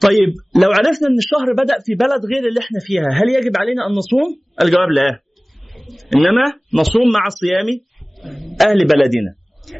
طيب لو عرفنا إن الشهر بدأ في بلد غير اللي إحنا فيها هل يجب علينا أن نصوم؟ الجواب لا. إنما نصوم مع صيام أهل بلدنا.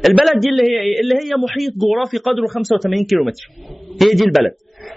البلد دي اللي هي إيه؟ اللي هي محيط جغرافي قدره 85 كيلومتر. هي دي البلد.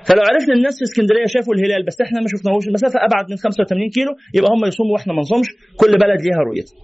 فلو عرفنا الناس في اسكندرية شافوا الهلال بس إحنا ما شفناهوش المسافة أبعد من 85 كيلو يبقى هم يصوموا وإحنا ما نصومش كل بلد ليها رؤيتها.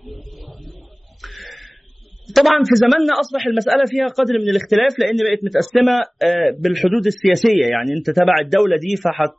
طبعا في زماننا أصبح المسألة فيها قدر من الاختلاف لأن بقت متقسمة آه، بالحدود السياسية يعني أنت تبع الدولة دي فحت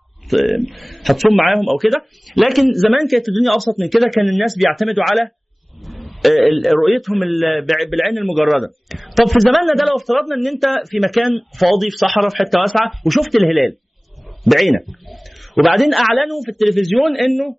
هتصوم معاهم أو كده. لكن زمان كانت الدنيا أبسط من كده كان الناس بيعتمدوا على آه، رؤيتهم ال- بع- بالعين المجردة. طب في زماننا ده لو افترضنا إن أنت في مكان فاضي في صحراء في حتة واسعة وشفت الهلال بعينك وبعدين أعلنوا في التلفزيون إنه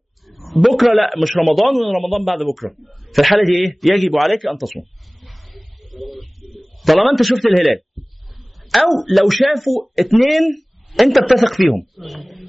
بكرة لا مش رمضان رمضان بعد بكرة. في الحالة دي إيه؟ يجب عليك أن تصوم. طالما أنت شفت الهلال. أو لو شافوا اتنين أنت بتثق فيهم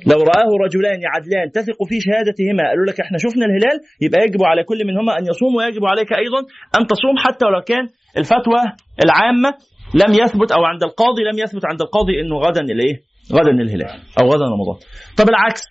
لو رآه رجلان عدلان تثق في شهادتهما قالوا لك إحنا شفنا الهلال يبقى يجب على كل منهما أن يصوم ويجب عليك أيضا أن تصوم حتى ولو كان الفتوى العامة لم يثبت أو عند القاضي لم يثبت عند القاضي إنه غدا الايه؟ غدا الهلال أو غدا رمضان. طب العكس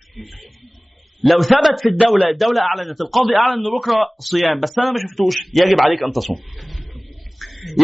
لو ثبت في الدولة الدولة أعلنت القاضي أعلن إنه بكرة صيام بس أنا ما شفتوش يجب عليك أن تصوم.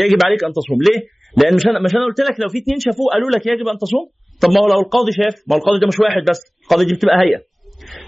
يجب عليك أن تصوم ليه؟ لأن مش أنا مش أنا قلت لك لو في اتنين شافوه قالوا لك يجب أن تصوم؟ طب ما هو لو القاضي شاف ما هو القاضي ده مش واحد بس القاضي دي بتبقى هيئة.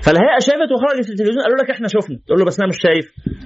فالهيئة شافت وخرجت في التلفزيون قالوا لك إحنا شفنا. تقول له بس أنا مش شايف.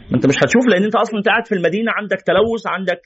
ما أنت مش هتشوف لأن أنت أصلا أنت قاعد في المدينة عندك تلوث عندك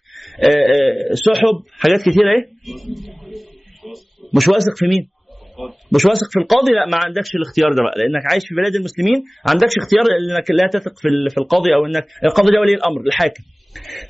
آه، آه، سحب حاجات كتيره إيه؟ مش واثق في مين؟ مش واثق في القاضي؟ لا ما عندكش الاختيار ده بقى. لأنك عايش في بلاد المسلمين ما عندكش اختيار إنك لا تثق في القاضي أو انك القاضي ده ولي الأمر الحاكم.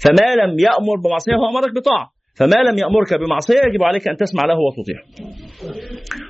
فما لم يأمر بمعصية هو أمرك بطاعة. فما لم يأمرك بمعصية يجب عليك أن تسمع له وتطيعه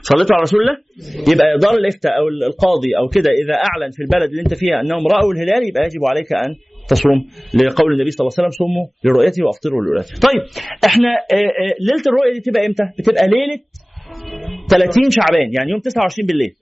صليتوا على رسول الله يبقى دار الافتاء أو القاضي أو كده إذا أعلن في البلد اللي أنت فيها أنهم رأوا الهلال يبقى يجب عليك أن تصوم لقول النبي صلى الله عليه وسلم صوموا لرؤيته وأفطروا لرؤيته. طيب إحنا آه، آه، ليلة الرؤية دي تبقى إمتى؟ بتبقى ليلة 30 شعبان يعني يوم 29 بالليل.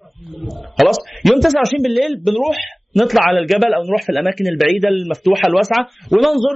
خلاص؟ يوم 29 بالليل بنروح نطلع على الجبل أو نروح في الأماكن البعيدة المفتوحة الواسعة وننظر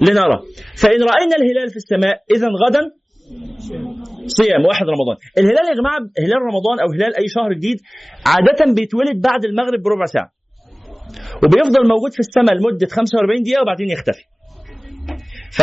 لنرى. فإن رأينا الهلال في السماء اذا غدا صيام واحد رمضان. الهلال يا جماعة هلال رمضان أو هلال أي شهر جديد عادة بيتولد بعد المغرب بربع ساعة. وبيفضل موجود في السماء لمدة 45 دقيقة وبعدين يختفي. ف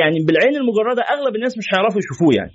يعني بالعين المجردة أغلب الناس مش هيعرفوا يشوفوه يعني.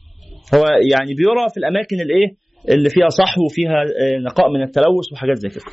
هو يعني بيرى في الأماكن الايه اللي فيها صحو وفيها آه، نقاء من التلوث وحاجات زي كده.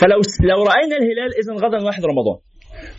فلو لو رأينا الهلال اذا غدا واحد رمضان.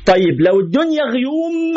طيب لو الدنيا غيوم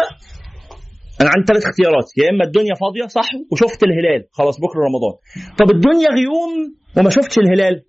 أنا عندي ثلاث اختيارات يا إما الدنيا فاضية صح وشفت الهلال خلاص بكرة رمضان. طب الدنيا غيوم وما شفتش الهلال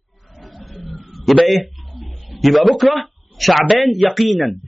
يبقى إيه؟ يبقى بكرة شعبان يقينا.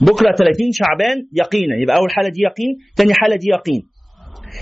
بكرة 30 شعبان يقينا يبقى أول حالة دي يقين ثاني حالة دي يقين.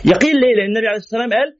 يقين ليه؟ لأن النبي عليه الصلاة والسلام قال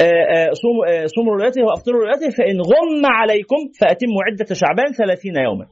آه، آه، صوموا آه، صوموا رؤيته وأفطروا رؤيته فإن غم عليكم فأتموا عدة شعبان 30 يوما.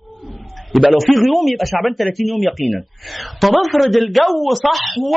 يبقى لو في غيوم يبقى شعبان 30 يوم يقينا. طب افرض الجو صحو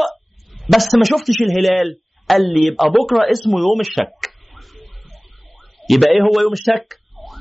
بس ما شفتش الهلال. قال لي يبقى بكرة اسمه يوم الشك. يبقى إيه هو يوم الشك؟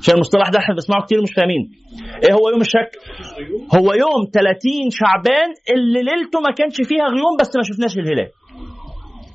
عشان المصطلح ده إحنا بنسمعه كتير مش فاهمين. إيه هو يوم الشك؟ هو يوم 30 شعبان اللي ليلته ما كانش فيها غيوم بس ما شفناش الهلال.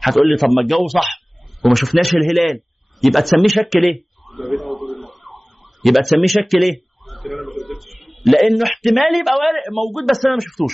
هتقول لي طب ما الجو صح وما شفناش الهلال. يبقى تسميه شك ليه؟ يبقى تسميه شك ليه؟ لأنه احتمال يبقى موجود بس أنا ما شفتوش.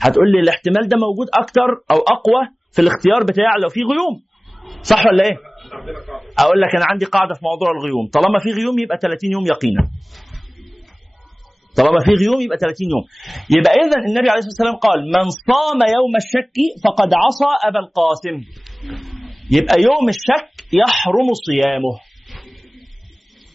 هتقول لي الاحتمال ده موجود أكتر أو أقوى في الاختيار بتاع لو في غيوم. صح ولا إيه؟ أقول لك أنا عندي قاعدة في موضوع الغيوم. طالما في غيوم يبقى 30 يوم يقينا. طالما في غيوم يبقى 30 يوم. يبقى اذا النبي عليه الصلاة والسلام قال من صام يوم الشك فقد عصى أبا القاسم. يبقى يوم الشك يحرم صيامه.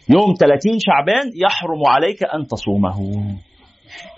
يوم 30 شعبان يحرم عليك أن تصومه.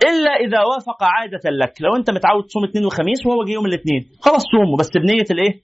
إلا إذا وافق عادة لك. لو أنت متعود تصوم اثنين وخميس وهو جه يوم الاثنين. خلاص صومه بس بنية الإيه؟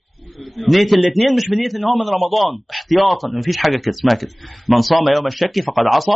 نيه الاثنين مش بنية إن هو من رمضان. احتياطا مفيش حاجة كده اسمها كده. من صام يوم الشك فقد عصى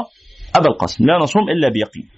أبا القاسم. لا نصوم إلا بيقين.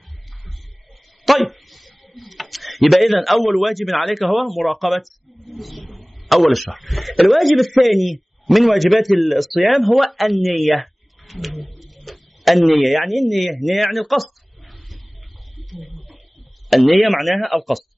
طيب. يبقى اذا أول واجب عليك هو مراقبة أول الشهر. الواجب الثاني من واجبات الصيام هو النية. النية. يعني إيه النية؟ النية يعني القصد. النية معناها القصد.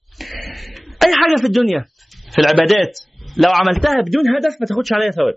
أي حاجة في الدنيا في العبادات لو عملتها بدون هدف ما تاخدش عليها ثواب.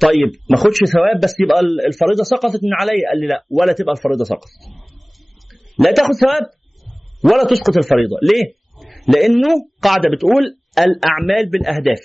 طيب ما أخدش ثواب بس يبقى الفريضة سقطت من عليا قال لي لا ولا تبقى الفريضة سقطت. لا تاخد ثواب ولا تسقط الفريضة. ليه؟ لأنه قاعدة بتقول الأعمال بالأهداف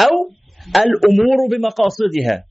أو الأمور بمقاصدها.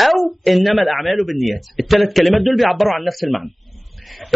أو إنما الأعمال بالنيات. الثلاث كلمات دول بيعبروا عن نفس المعنى.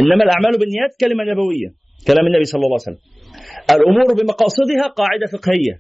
إنما الأعمال بالنيات كلمة نبوية كلام النبي صلى الله عليه وسلم. الأمور بمقاصدها قاعدة فقهية.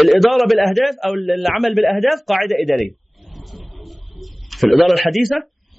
الإدارة بالأهداف أو العمل بالأهداف قاعدة إدارية. في الإدارة الحديثة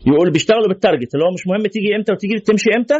يقول بيشتغلوا بال target اللي هو مش مهم تيجي إمتى وتيجي تمشي إمتى.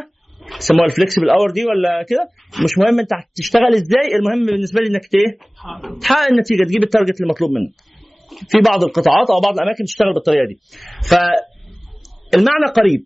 يسموها ال flexible hours دي ولا كده؟ مش مهم أنت هتشتغل إزاي المهم بالنسبة لي إنك إيه؟ تحقق النتيجة تجيب ال target المطلوب منك. في بعض القطاعات أو بعض الأماكن تشتغل بالطريقة دي. فالمعنى قريب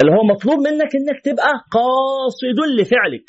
اللي هو مطلوب منك إنك تبقى قاصد لفعلك.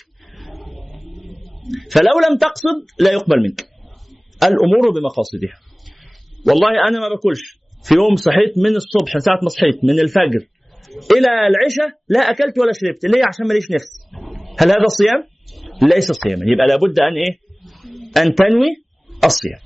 فلو لم تقصد لا يقبل منك. الأمور بمقاصدها. والله أنا ما باكلش في يوم صحيت من الصبح ساعة ما صحيت من الفجر إلى العشاء لا أكلت ولا شربت. ليه؟ عشان ماليش نفس. هل هذا صيام ليس صياما. يبقى لابد أن إيه؟ أن تنوي الصيام.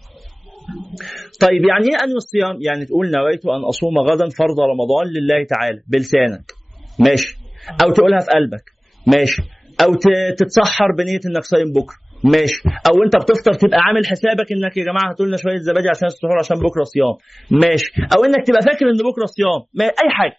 طيب يعني إيه انوي الصيام؟ يعني تقول نويت أن أصوم غدا فرض رمضان لله تعالى بلسانك. ماشي. أو تقولها في قلبك. ماشي. أو تتسحر بنية إنك صايم بكرة. ماشي. أو أنت بتفطر تبقى عامل حسابك إنك يا جماعة هاتوا لنا شوية زبادي عشان السحور عشان بكرة صيام. ماشي. أو إنك تبقى فاكر إن بكرة صيام. أي حاجة.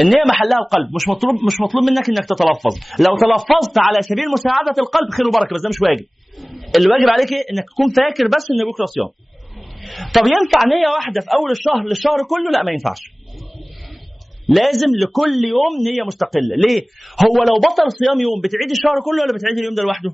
النية محلها القلب. مش مطلوب مش مطلوب منك إنك تتلفظ. لو تلفظت على سبيل مساعدة القلب خير وبركة بس ده مش واجب. اللي واجب عليك إيه؟ إنك تكون فاكر بس إن بكرة صيام. طب ينفع نية واحدة في أول الشهر للشهر كله؟ لا ما ينفعش. لازم لكل يوم نية مستقلة. ليه؟ هو لو بطل صيام يوم بتعيد الشهر كله ولا بتعيد اليوم ده لوحده؟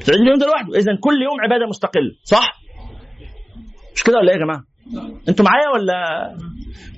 بتعيد اليوم ده لوحده. اذا كل يوم عبادة مستقلة صح؟ مش كده ولا إيه يا جماعة؟ أنتوا معايا ولا؟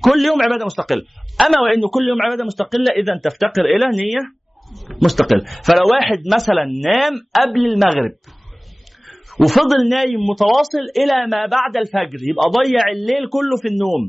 كل يوم عبادة مستقلة. أما وإنه كل يوم عبادة مستقلة اذا تفتقر إلى نية مستقلة. فلو واحد مثلا نام قبل المغرب وفضل نايم متواصل إلى ما بعد الفجر. يبقى ضيع الليل كله في النوم.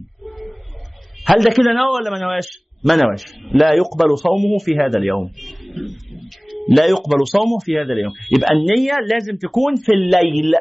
هل ده كده نوى ولا ما نواش؟ ما نواش. لا يقبل صومه في هذا اليوم. لا يقبل صومه في هذا اليوم. يبقى النية لازم تكون في الليل.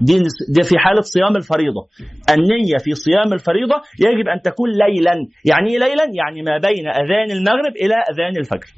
دي دي في حالة صيام الفريضة. النية في صيام الفريضة يجب أن تكون ليلا. يعني إيه ليلا؟ يعني ما بين أذان المغرب إلى أذان الفجر.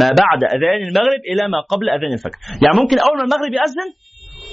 ما بعد أذان المغرب إلى ما قبل أذان الفجر. يعني ممكن أول ما المغرب يأذن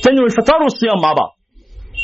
تنوي الفطار والصيام مع بعض.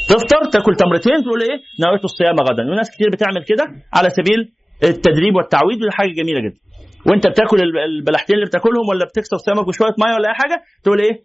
تفطر تاكل تمرتين تقول إيه؟ نويت الصيام غدا. وناس كتير بتعمل كده على سبيل التدريب والتعويض ودي حاجة جميلة جدا. وأنت بتاكل البلحتين اللي بتاكلهم ولا بتكسر صيامك بشوية مية ولا أي حاجة تقول إيه؟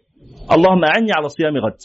اللهم أعني على صيام غد.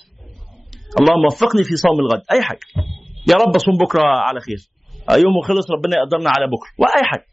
اللهم وفقني في صوم الغد. أي حاجة. يا رب أصوم بكرة على خير. يوم خلص ربنا يقدرنا على بكرة. وأي حاجة.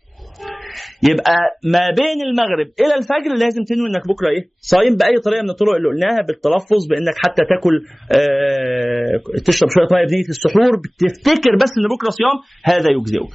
يبقى ما بين المغرب إلى الفجر لازم تنوي إنك بكرة إيه؟ صايم بأي طريقة من الطرق اللي قلناها بالتلفظ بإنك حتى تاكل آه تشرب شوية مية بنية السحور بتفتكر بس إن بكرة صيام هذا يجزئك.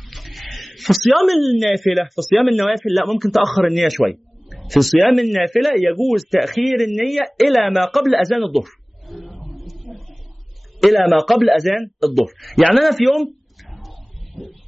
في صيام النافلة في صيام النوافل لا ممكن تأخر النية شوية في صيام النافلة يجوز تأخير النية إلى ما قبل أذان الظهر. إلى ما قبل أذان الظهر. يعني أنا في يوم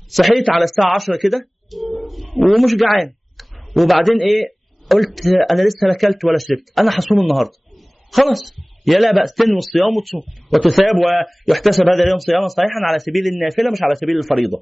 صحيت على الساعة 10 كده ومش جعان وبعدين إيه قلت أنا لسه لا أكلت ولا شربت أنا هصوم النهارده خلاص يا لا بأس تنوي الصيام وتصوم وتثاب ويحتسب هذا اليوم صياما صحيحا على سبيل النافلة مش على سبيل الفريضة.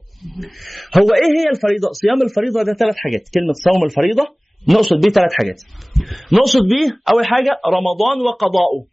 هو إيه هي الفريضة؟ صيام الفريضة ده ثلاث حاجات، كلمة صوم الفريضة نقصد بيه ثلاث حاجات. نقصد بيه أول حاجة رمضان وقضاؤه.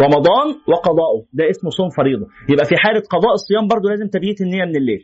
رمضان وقضاؤه ده اسمه صوم فريضة، يبقى في حالة قضاء الصيام برضه لازم تبييت النية من الليل.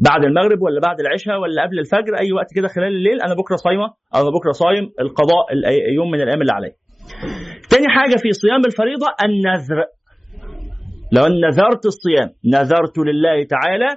بعد المغرب ولا بعد العشاء ولا قبل الفجر أي وقت كده خلال الليل أنا بكرة صايمة أو بكرة صايم القضاء يوم من الأيام اللي عليا. تاني حاجة في صيام الفريضة النذر. لو ان نذرت الصيام نذرت لله تعالى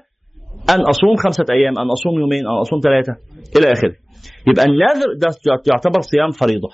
أن أصوم خمسة أيام أن أصوم يومين أن أصوم ثلاثة إلى آخره. يبقى النذر ده يعتبر صيام فريضة.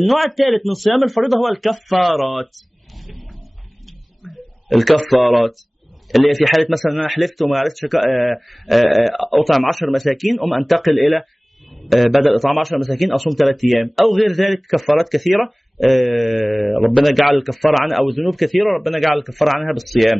النوع الثالث من صيام الفريضة هو الكفارات. الكفارات اللي في حالة مثلا أنا حلفت وما عرفتش أطعم 10 مساكين ام أنتقل إلى بدل إطعام 10 مساكين أصوم ثلاث أيام. أو غير ذلك كفارات كثيرة ربنا جعل الكفارة عنها أو ذنوب كثيرة ربنا جعل الكفارة عنها بالصيام.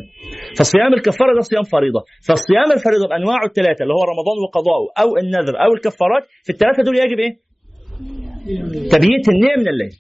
فصيام الكفارة ده صيام فريضة. فالصيام الفريضة بأنواعه الثلاثه اللي هو رمضان وقضاؤه أو النذر أو الكفارات في الثلاثه دول يجب إيه؟ تبييت النية من الليل.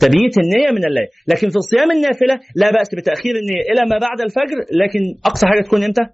تبييت النية من الليل. لكن في صيام النافلة لا بأس بتأخير النية إلى ما بعد الفجر لكن أقصى حاجة تكون إمتى؟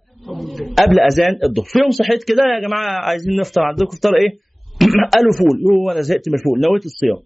قبل أذان الظهر. في يوم صحيت كده يا جماعة عايزين نفطر عندكم فطار إيه؟ قالوا فول. أوه أنا زهقت من الفول. نويت الصيام.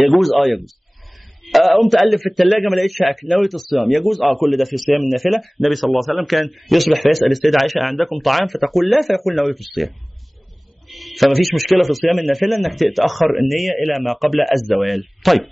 يجوز؟ آه يجوز. قمت اقلب في الثلاجه ما لقيتش أكل. نويت الصيام. يجوز؟ آه كل ده في صيام النافلة. النبي صلى الله عليه وسلم كان يصبح فيسأل السيدة عائشة عندكم طعام؟ فتقول لا فيقول نويت الصيام. فما فيش مشكلة في صيام النافلة إنك تاخر النية إلى ما قبل الزوال. طيب.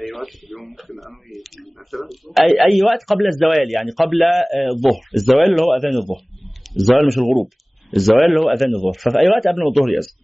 أي وقت في اليوم ممكن مثلا أي أي وقت قبل الزوال يعني قبل الظهر. الزوال اللي هو أذان الظهر. الزوال مش الغروب. الزوال اللي هو أذان الظهر. ففي أي وقت قبل ما الظهر يأذن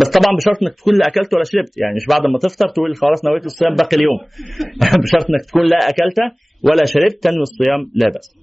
بس طبعا بشرط إنك تكون لا أكلت ولا شربت. يعني مش بعد ما تفطر تقول خلاص نويت الصيام باقي اليوم. بشرط إنك تكون لا أكلت ولا شربت تنوي الصيام لا بأس.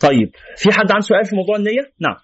طيب في حد عنده سؤال في موضوع النية؟ نعم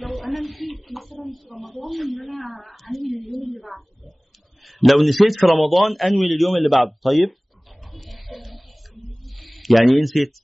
لو أنا نسيت مثلا في رمضان إن أنا أنوي لليوم اللي بعده لو نسيت في رمضان أنوي لليوم اللي بعده طيب يعني إيه نسيت؟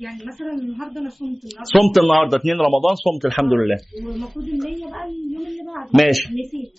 يعني مثلا النهارده أنا صمت النهارده. صمت النهارده 2 رمضان صمت الحمد لله. والمفروض النية بقى اليوم اللي بعده. ماشي. نسيت.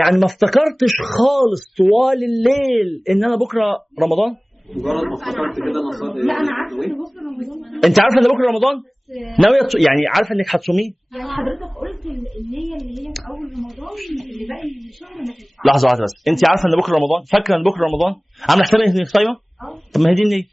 يعني ما افتكرتش خالص طوال الليل إن أنا بكرة رمضان؟ مجرد ما افتكرت كده أنا صادق لا أنا عارفة إن بكرة رمضان. أنت عارفة إن بكرة رمضان؟ بس ناوية يعني عارفة إنك هتصوميه يعني حضرتك قلت ال- النية اللي هي في أول رمضان اللي باقي الشهر ما تنفعش. لحظة واحدة بس. أنت عارفة إن بكرة رمضان؟ فاكرة إن بكرة رمضان؟ عاملة حسابك إنك صايمه أه. طب ما هي دي النية.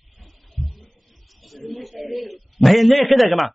ما هي النية كده يا جماعة.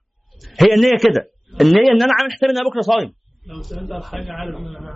هي النية كده. النية إن أنا عامل حسابي ان أنا بكره صايم. لو سألت على حاجة عارف إن أنا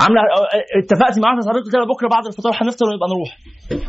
عامله اتفقت معاها في حضرتك كده بكرة بعد الفطار هنفطر ونبقى نروح.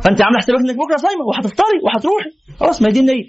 فأنت عامله حسابك إنك بكرة صايمة وهتفطري وهتروحي. خلاص ما هي دي النية.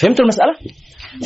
فهمتوا المسألة؟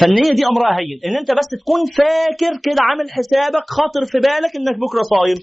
فالنية دي أمرها هين. إن أنت بس تكون فاكر كده عامل حسابك خاطر في بالك إنك بكرة صايم.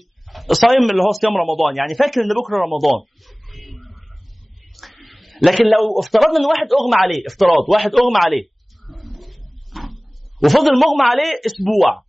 صايم اللي هو صيام رمضان. يعني فاكر إن بكرة رمضان. لكن لو افترضنا إن واحد أغمى عليه افتراض واحد أغمى عليه. وفضل مغمى عليه أسبوع.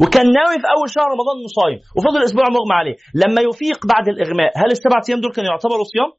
وكان ناوي في أول شهر رمضان إنه صايم. وفضل أسبوع مغمى عليه. لما يفيق بعد الإغماء هل السبع أيام دول كانوا يعتبروا صيام؟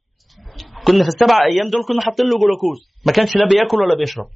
كنا في السبع أيام دول كنا حاطين له جلوكوز. ما كانش لا بياكل ولا بيشرب.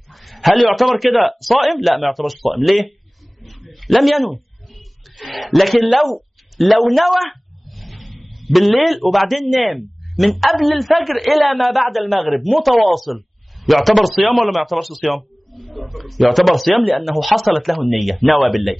هل يعتبر كده صائم؟ لا ما يعتبرش صائم. ليه؟ لم ينوي. لكن لو لو نوى بالليل وبعدين نام من قبل الفجر إلى ما بعد المغرب متواصل. يعتبر صيام ولا ما يعتبرش صيام؟ يعتبر صيام لأنه حصلت له النية نوى بالليل.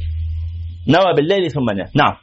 نوى بالليل ثم نام. نعم.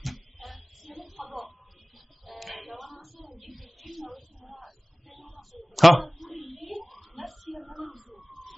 ها؟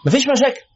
مفيش مشاكل.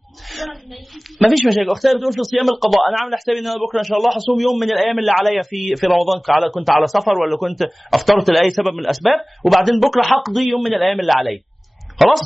مفيش مشاكل. أختي بتقول في صيام القضاء. أنا عامل حسابي ان أنا بكرة إن شاء الله هصوم يوم من الأيام اللي عليا في في رمضان. على كنت على سفر ولا كنت أفطرت لأي سبب من الأسباب. وبعدين بكرة هقضي يوم من الأيام اللي عليا. خلاص؟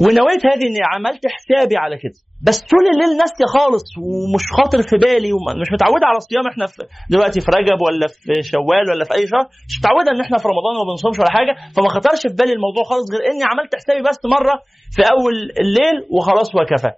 ونويت هذه إني عملت حسابي على كده. بس طول الليل ناسية خالص ومش خاطر في بالي ومش متعودة على الصيام إحنا في دلوقتي في رجب ولا في شوال ولا في أي شهر مش متعودة إن إحنا في رمضان وما بنصومش ولا حاجة فما خطرش في بالي الموضوع خالص غير إني عملت حسابي بس مرة في أول الليل وخلاص وكفى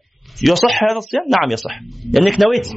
يصح هذا الصيام؟ نعم يصح لأنك نويتي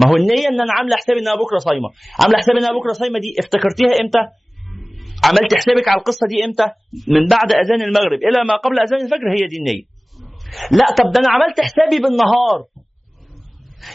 ما هو النية إن أنا عاملة حسابي إن أنا بكرة صايمة عاملة حسابي إن أنا بكرة صايمة دي افتكرتيها إمتى؟ عملت حسابك على القصة دي إمتى؟ من بعد أذان المغرب إلى ما قبل أذان الفجر هي دي النية. لا طب ده أنا عملت حسابي بالنهار.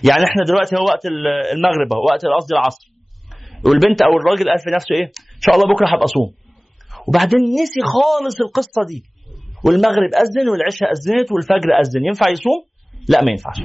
يعني إحنا دلوقتي هو وقت المغرب أهو وقت قصدي العصر. والبنت أو الراجل قال في نفسه إيه؟ إن شاء الله بكرة هبقى أصوم. وبعدين نسي خالص القصة دي. والمغرب أذن والعشاء أذنت والفجر أذن، ينفع يصوم؟ لا ما ينفعش.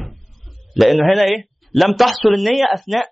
لأنه هنا إيه؟ لم تحصل النية أثناء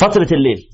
فترة الليل.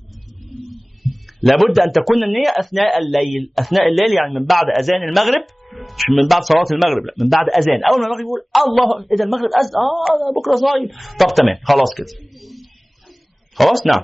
لابد أن تكون النية أثناء الليل، أثناء الليل يعني من بعد أذان المغرب مش من بعد صلاة المغرب لا من بعد أذان، أول ما المغرب يقول الله إذا المغرب أذن آه أنا بكرة صايم، طب تمام خلاص كده. خلاص نعم.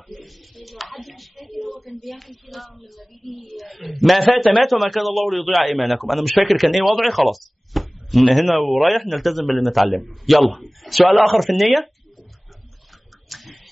ما فات مات وما كان الله ليضيع إيمانكم، أنا مش فاكر كان إيه وضعي خلاص. من هنا ورايح نلتزم باللي نتعلمه. يلا سؤال آخر في النية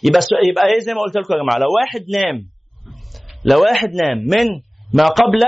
يبقى يبقى إيه زي ما قلت لكم يا جماعة لو واحد نام لو واحد نام من ما قبل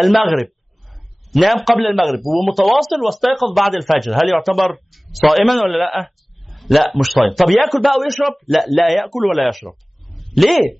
المغرب. نام قبل المغرب ومتواصل واستيقظ بعد الفجر. هل يعتبر صائما ولا لا؟ لا مش صائم. طب ياكل بقى ويشرب؟ لا لا ياكل ولا يشرب. ليه؟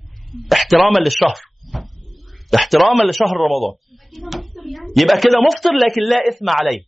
احتراما للشهر. احتراما لشهر رمضان. يبقى كده مفطر لكن لا إثم عليه.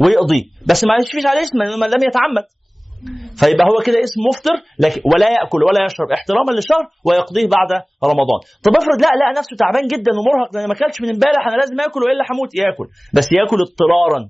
ويقضيه. بس ما فيش عليه لأنه لم يتعمد. فيبقى هو كده اسم مفطر لكن ولا يأكل ولا يشرب احتراما للشهر ويقضيه بعد رمضان. طب افرض لا لقى نفسه تعبان جدا ومرهق ده أنا ما أكلتش من امبارح أنا لازم آكل وإلا هموت يأكل. بس يأكل اضطرارا.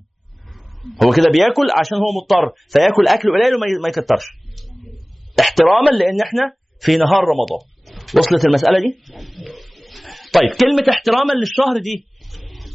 هو كده بيأكل عشان هو مضطر فيأكل أكل قليل وما يكترش. احتراما لأن إحنا في نهار رمضان. وصلت المسألة دي؟ طيب كلمة احتراما للشهر دي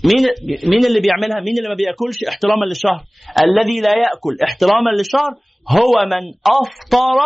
مين مين اللي بيعملها؟ مين اللي ما بيأكلش احتراما للشهر؟ الذي لا يأكل احتراما للشهر هو من أفطر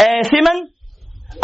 آثما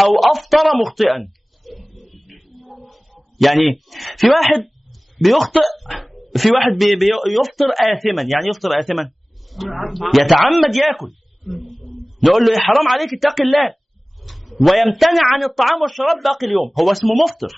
أو أفطر مخطئا. يعني إيه؟ في واحد بيخطئ في واحد بي بيفطر آثما، يعني يفطر آثما يتعمد ياكل. نقول له يا حرام عليك اتق الله ويمتنع عن الطعام والشراب باقي اليوم، هو اسمه مفطر.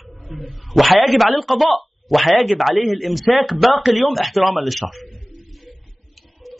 وهيجب عليه القضاء وهيجب عليه الإمساك باقي اليوم احتراما للشهر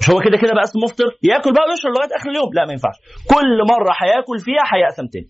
مش هو كده كده بقى اسمه مفطر؟ ياكل بقى ويشرب لغاية آخر اليوم. لا ما ينفعش. كل مرة هياكل فيها هيأثم تاني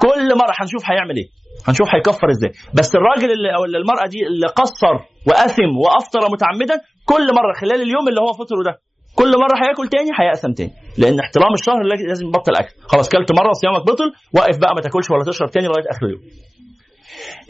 كل مرة هنشوف هيعمل إيه؟ هنشوف هيكفر إزاي. بس الراجل اللي أو المرأة دي اللي قصر وأثم وأفطر متعمدا كل مرة خلال اليوم اللي هو فطره ده كل مرة هياكل تاني هيأثم تاني لأن احترام الشهر لاز- لازم يبطل أكل. خلاص كلت مرة صيامك بطل وقف بقى ما تاكلش ولا تشرب تاني لغاية آخر اليوم.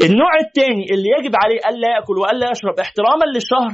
النوع الثاني اللي يجب عليه ألا يأكل وألا يشرب احتراما للشهر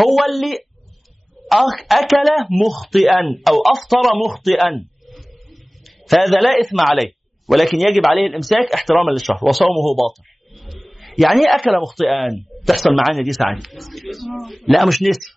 هو اللي أك- أكل مخطئا أو أفطر مخطئا. فهذا لا إثم عليه ولكن يجب عليه الإمساك احتراما للشهر وصومه باطل. يعني إيه أكل مخطئا؟ تحصل معانا دي ساعات لا مش نسي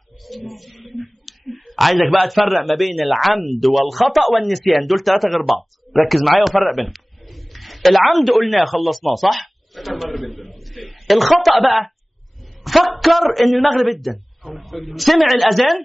عايزك بقى تفرق ما بين العمد والخطأ والنسيان دول ثلاثة غير بعض. ركز معايا وفرق بينهم. العمد قلناه خلصناه صح؟ الخطأ بقى فكر إن المغرب ادن سمع الأذان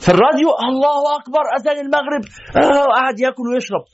في الراديو. الله أكبر أذان المغرب. آه وقعد ياكل ويشرب.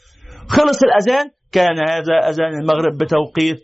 خلص الأذان كان هذا أذان المغرب بتوقيت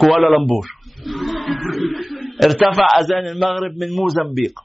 كوالالمبور. ارتفع أذان المغرب من موزمبيق.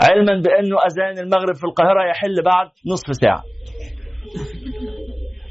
علما بأنه أذان المغرب في القاهرة يحل بعد نصف ساعة.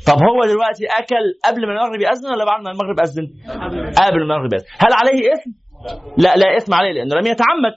طب هو دلوقتي أكل قبل ما المغرب يأذن ولا بعد ما المغرب اذن قبل ما المغرب يأذن. هل عليه إثم؟ لا لا إثم عليه لأنه لم يتعمد.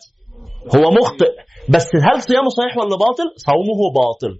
هو مخطئ. بس هل صيامه صحيح ولا باطل؟ صومه باطل.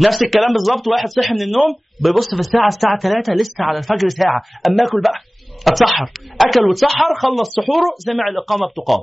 نفس الكلام بالظبط واحد صحي من النوم بيبص في الساعة الساعة 3 لسه على الفجر ساعة. أما أكل بقى أتسحر. أكل واتسحر خلص سحوره سمع الإقامة بتقام.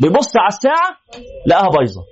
بيبص على الساعة لقاها بايظة.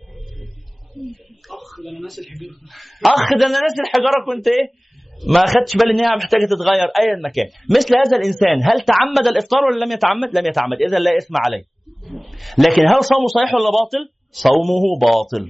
أخ ده أنا ناس الحجر أخ ده أنا ناسي الحجارة كنت إيه؟ ما خدتش بالي ان هي محتاجة تتغير ايا ما كان. مثل هذا الإنسان هل تعمد الإفطار ولا لم يتعمد؟ لم يتعمد اذا لا إثم عليه. لكن هل صومه صحيح ولا باطل؟ صومه باطل.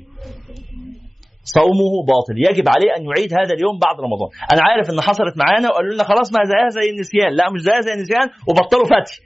صومه باطل. يجب عليه أن يعيد هذا اليوم بعد رمضان. أنا عارف إن حصلت معانا وقالوا لنا خلاص ما زيها زي النسيان. لا مش زيها زي النسيان وبطلوا فتي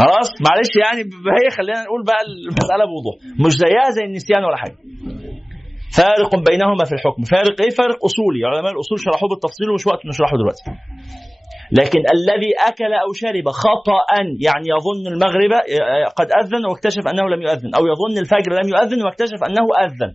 خلاص؟ معلش يعني هي خلينا نقول بقى المسألة بوضوح. مش زيها زي النسيان ولا حاجة. فارق بينهما في الحكم. فارق إيه؟ فارق أصولي. علماء الأصول شرحوه بالتفصيل ومش وقت نشرحه دلوقتي. لكن الذي أكل أو شرب خطأ يعني يظن المغرب قد أذن واكتشف أنه لم يؤذن أو يظن الفجر لم يؤذن واكتشف أنه أذن.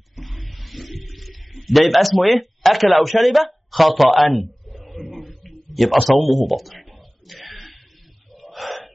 ده يبقى اسمه إيه؟ أكل أو شرب خطأ. يبقى صومه باطل.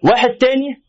واحد تاني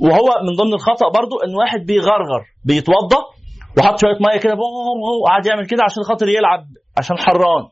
وهو من ضمن الخطأ برضو إن واحد بيغرغر بيتوضأ وحط شوية مية كده وقعد يعمل كده عشان خاطر يلعب عشان حران.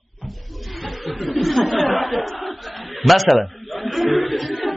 مثلا.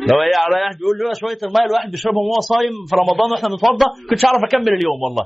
لو هي رايح بيقول لي شوية المية الواحد بيشربهم وهو صايم في رمضان وإحنا بنتوضا كنتش اعرف أكمل اليوم والله.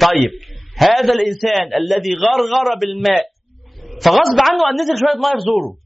طيب هذا الإنسان الذي غرغر بالماء فغصب عنه أن نزل شوية مية في زوره.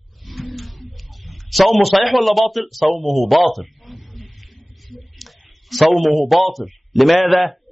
صومه صحيح ولا باطل؟ صومه باطل. صومه باطل. لماذا؟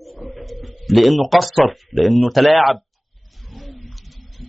لأنه قصر لأنه تلاعب.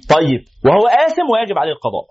طيب وهو آثم ويجب عليه القضاء.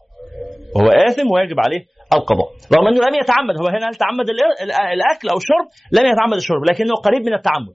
وهو آثم ويجب عليه القضاء. رغم أنه لم يتعمد هو هنا هل تعمد الإ- الأ- الأكل أو الشرب؟ لم يتعمد الشرب لكنه قريب من التعمد.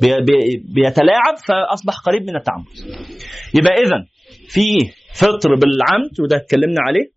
بي بي بيتلاعب فأصبح قريب من التعمد. يبقى اذا في فطر بالعمد وده اتكلمنا عليه.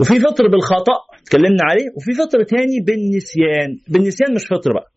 وفي فطر بالخطأ اتكلمنا عليه. وفي فطر تاني بالنسيان. بالنسيان مش فطر بقى.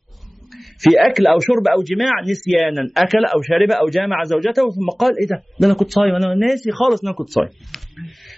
في أكل أو شرب أو جماع نسيانا أكل أو شرب أو جامع زوجته ثم قال إيه ده؟ ده أنا كنت صايم أنا ناسي خالص إن أنا كنت صايم.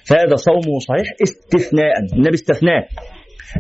فهذا صومه صحيح استثناء النبي استثناه.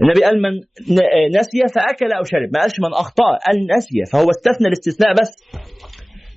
النبي قال من نسي فأكل أو شرب ما قالش من أخطأ قال نسي فهو استثنى الاستثناء بس.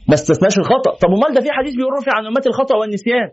ما استثناش الخطأ. طب أمال ده في حديث بيقول رفع عن امتي الخطأ والنسيان.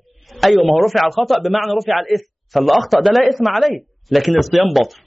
أيوه ما هو رفع الخطأ بمعنى رفع الإثم. فاللي أخطأ ده لا إثم عليه لكن الصيام باطل.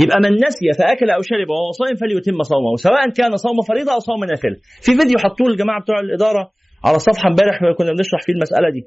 يبقى من نسي فاكل أو شرب وهو صائم فليتم صومه سواء كان صوم فريضه أو صوم نافله في فيديو حطوه الجماعة بتوع الإدارة على الصفحه امبارح كنا بنشرح فيه المسألة دي.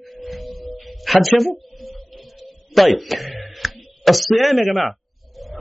حد شافه؟ طيب. الصيام يا جماعة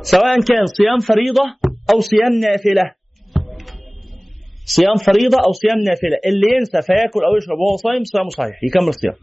سواء كان صيام فريضة أو صيام نافلة. صيام فريضة أو صيام نافلة. اللي ينسى فياكل أو يشرب وهو صايم صيامه صحيح يكمل صيام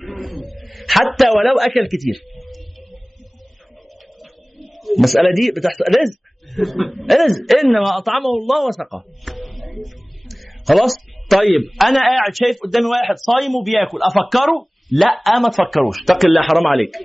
حتى ولو أكل كتير. المسألة دي بتحصل. رزق رزق إنما أطعمه الله وسقاه خلاص؟ طيب أنا قاعد شايف قدامي واحد صايم وبياكل. أفكره؟ لا ما تفكروش. اتق الله حرام عليك.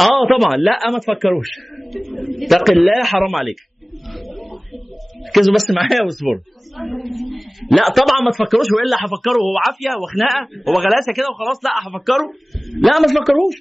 آه طبعا. لا ما تفكروش. اتق الله حرام عليك. ركزوا بس معايا واصبروا لا طبعا ما تفكروش وإلا هفكره وهو عافية وخناقة هو غلاسة كده وخلاص لا هفكره. لا ما تفكروش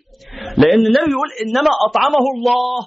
لأن النبي يقول إنما أطعمه الله.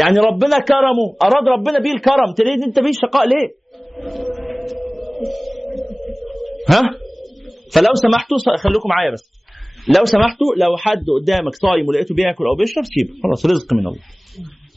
يعني ربنا كرمه أراد ربنا بيه الكرم تريد أنت بيه الشقاء ليه؟ ها؟ فلو سمحتوا خليكم معايا بس. لو سمحتوا لو حد قدامك صايم ولقيته بياكل أو بيشرب سيبه. خلاص رزق من الله.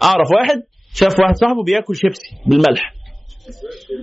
أعرف واحد شاف واحد صاحبه بياكل شيبسي بالملح.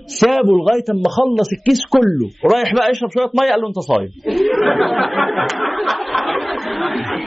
سابه لغاية أما خلص الكيس كله ورايح بقى يشرب شوية مية قال له أنت صايم.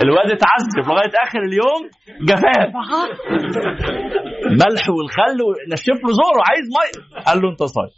الواد اتعذب لغاية آخر اليوم جفاف. ملح والخل ونشف له زوره عايز مية. قال له أنت صايم.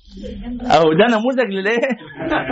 أهو ده نموذج للإيه؟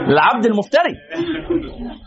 للعبد المفتري.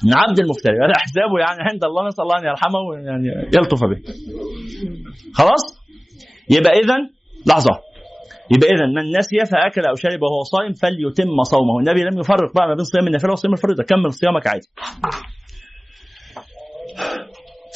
العبد المفتري. هذا حسابه يعني عند الله نسأل الله أن يرحمه ويعني يلطف به. خلاص؟ يبقى اذا لحظة. يبقى اذا من نسي فأكل أو شرب وهو صائم فليتم صومه. النبي لم يفرق بقى ما بين صيام النافلة وصيام الفريضة. كمل صيامك عادي.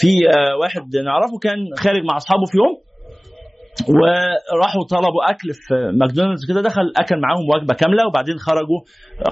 في آه، واحد نعرفه كان خارج مع أصحابه في يوم وراحوا طلبوا أكل في ماكدونالدز كده دخل أكل معاهم وجبة كاملة وبعدين خرجوا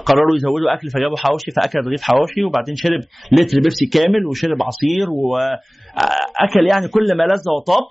قرروا يزودوا أكل فجابوا حواوشي فأكل رغيف حواوشي وبعدين شرب لتر بيبسي كامل وشرب عصير واكل يعني كل ما لذ وطاب.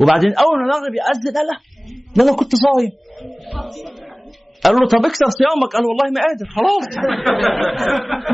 وبعدين أول ما المغرب يأذن قال لا أنا كنت صايم. قال له طب اكسر صيامك. قال والله ما قادر خلاص.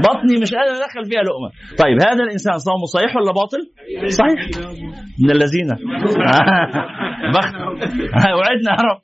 بطني مش قادر أدخل فيها لقمة. طيب هذا الإنسان صومه صحيح ولا باطل؟ صحيح. من الذين. بخت. وعدنا يا رب.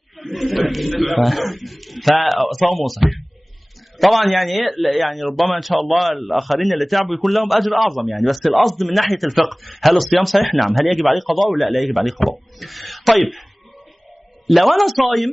فصومه صحيح. طبعا يعني إيه؟ يعني ربما إن شاء الله الآخرين اللي تعبوا يكون لهم أجر أعظم يعني بس القصد من ناحية الفقه هل الصيام صحيح؟ نعم. هل يجب عليه قضاء؟ ولا لا يجب عليه قضاء. طيب لو أنا صايم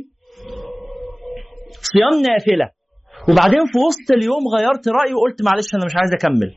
صيام نافلة وبعدين في وسط اليوم غيرت رأيي وقلت معلش أنا مش عايز أكمل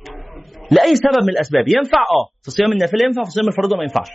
لأي سبب من الأسباب؟ ينفع؟ آه. في صيام النافلة ينفع في صيام الفريضة ما ينفعش.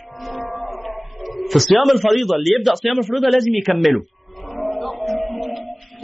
في صيام الفريضة اللي يبدأ صيام الفريضة لازم يكمله.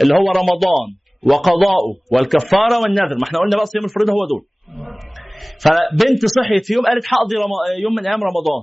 اللي هو رمضان. وقضاؤه والكفارة والنذر. ما إحنا قلنا بقى صيام الفريضة هو دول. فبنت صحيت في يوم قالت هقضي رم... يوم من أيام رمضان.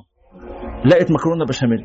لقيت مكرونة بشاميل.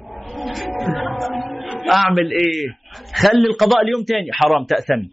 أعمل إيه؟ خلي القضاء اليوم تاني. حرام تاثمي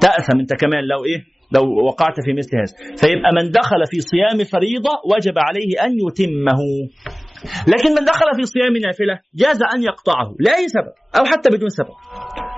تأثم أنت كمان لو إيه؟ لو وقعت في مثل هذا. فيبقى من دخل في صيام فريضة وجب عليه أن يتمه. لكن من دخل في صيام نافلة جاز أن يقطعه لاي سبب أو حتى بدون سبب.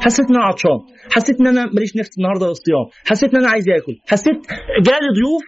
حسيت إن أنا عطشان حسيت إن أنا ماليش نفس النهارده للصيام حسيت إن أنا عايز آكل حسيت جالي ضيوف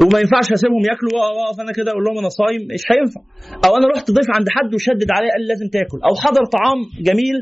وما ينفعش أسيبهم ياكلوا وأقف أنا كده أقول لهم أنا صايم مش هينفع. أو أنا رحت ضيف عند حد وشدد عليه قال لازم تاكل أو حضر طعام جميل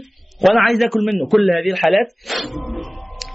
وأنا عايز آكل منه. كل هذه الحالات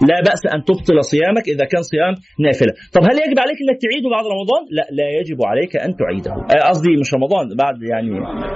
لا بأس أن تبطل صيامك إذا كان صيام نافلة. طب هل يجب عليك أنك تعيده بعد رمضان؟ لا لا يجب عليك أن تعيده. آه، قصدي مش رمضان بعد يعني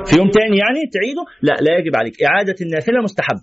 في يوم تاني يعني تعيده؟ لا لا يجب عليك. إعادة النافلة مستحب.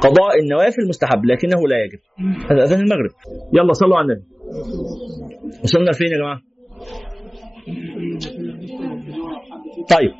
قضاء النوافل مستحب لكنه لا يجب. هذا أذان المغرب. يلا صلوا على النبي. وصلنا فين يا جماعة؟ طيب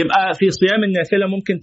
يبقى في صيام النافلة ممكن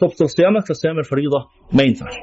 تبطل صيامك في صيام الفريضة. ما ينفعش.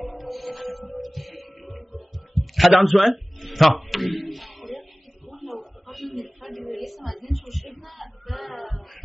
حد عنده سؤال؟ ها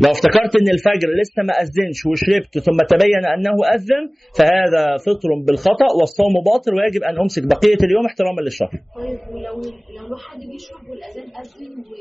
لو افتكرت إن الفجر لسه ما أذنش وشربت ثم تبين أنه أذن فهذا فطر بالخطأ والصوم باطل ويجب أن أمسك بقية اليوم احتراما للشهر. طيب ولو لو حد بيشرب والاذان اذن و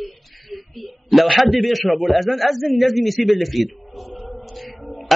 لو حد بيشرب والأذان أذن لازم يسيب اللي في إيده.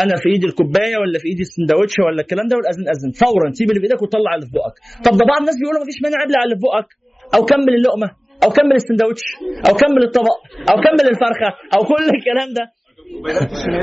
أنا في إيدي الكوباية ولا في إيدي السندوتش ولا الكلام ده والاذان أذن. فورا سيب اللي في إيدك وطلع اللي في بقك. طب ده بعض الناس بيقولوا مفيش مانع ابلع اللي في بقك. أو كمل اللقمة أو كمل السندوتش أو كمل الطبق أو كمل الفرخة أو كل الكلام ده.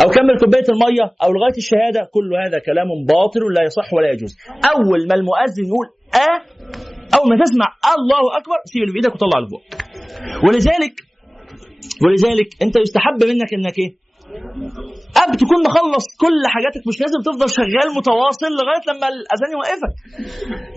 أو كمل كوباية المية أو لغاية الشهادة. كل هذا كلام باطل لا يصح ولا يجوز. أول ما المؤذن يقول آه أول ما تسمع الله أكبر سيب اللي في إيدك وطلع اللي في بقك. ولذلك ولذلك أنت يستحب منك إنك إيه؟ قبل تكون مخلص كل حاجاتك مش لازم تفضل شغال متواصل لغاية لما الأذان يوقفك.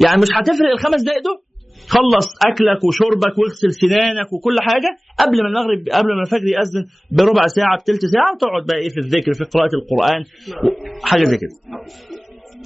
يعني مش هتفرق الخمس دقايق دول؟ خلص أكلك وشربك واغسل سنانك وكل حاجة. قبل ما المغرب قبل ما الفجر يأذن بربع ساعة بثلث ساعة وتقعد بقى إيه في الذكر في قراءة القرآن. حاجة زي كده.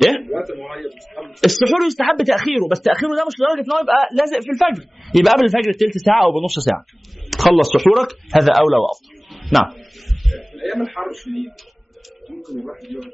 إيه؟ السحور يستحب تأخيره بس تأخيره ده مش لدرجة إن هو يبقى لازق في الفجر. يبقى قبل الفجر بثلث ساعة أو بنص ساعة. تخلص سحورك هذا أولى وأفضل. نعم. في الأيام الحر الشديد ممكن الواحد يقعد.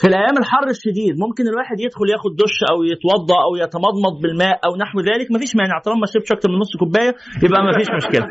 في الأيام الحر الشديد ممكن الواحد يدخل ياخد دش أو يتوضأ أو يتمضمض بالماء أو نحو ذلك. مفيش مانع طالما ما شربش أكتر من نص كوباية يبقى مفيش مشكلة.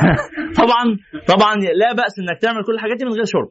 طبعا طبعا لا بأس إنك تعمل كل الحاجات دي من غير شرب.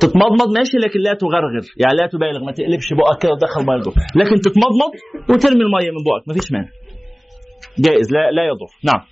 تتمضمض ماشي لكن لا تغرغر. يعني لا تبالغ ما تقلبش بقك كده وتدخل مية جوه. لكن تتمضمض وترمي المية من بقك مفيش مانع. جائز لا لا يضر. نعم.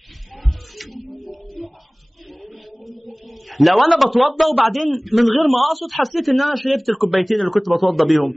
لو أنا بتوضى وبعدين من غير ما أقصد حسيت إن أنا شربت الكوبايتين اللي كنت بتوضى بيهم.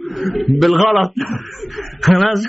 بالغلط. خلاص.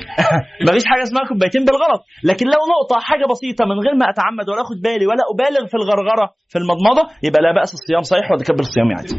مفيش حاجة اسمها كوبايتين بالغلط. لكن لو نقطة حاجة بسيطة من غير ما أتعمد ولا أخد بالي ولا أبالغ في الغرغرة في المضمضة يبقى لا بأس الصيام صحيح ولا كبر الصيام عادي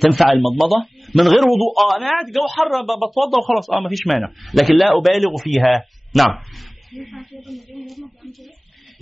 تنفع المضمضة. من غير وضوء. آه أنا قاعد جو حر بتوضى وخلاص. آه مفيش مانع. لكن لا أبالغ فيها. نعم.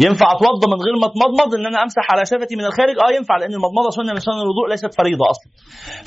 ينفع اتوضى من غير ما اتمضمض ان أنا امسح على شفتي من الخارج؟ آه ينفع لأن المضمضة سنة من سنن الوضوء ليست فريضة أصلا.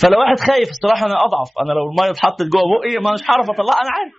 فلو واحد خايف الصراحة أنا أضعف. أنا لو المية اتحطت جوه بقي ما مش هعرف أطلعها. أنا عارف.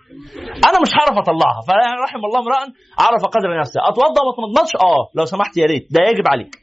أنا مش هعرف أطلعها. فرحم الله امرا عرف قدر نفسه أتوضى وما اتمضمضش؟ آه لو سمحت يا ريت. ده يجب عليك.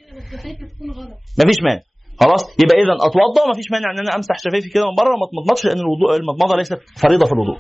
مفيش مانع. خلاص؟ يبقى اذا أتوضى ومفيش مانع إن أنا أمسح شفايفي كده من بره وما اتمضمضش لأن الوضوء المضمضة ليست فريضة في الوضوء.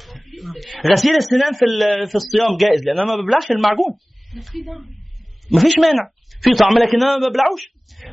غسيل السنان في في الصيام جائز لأن أنا ما ببلعش المعجون. مفيش مانع. في طعم لكن أنا ما ببلعوش.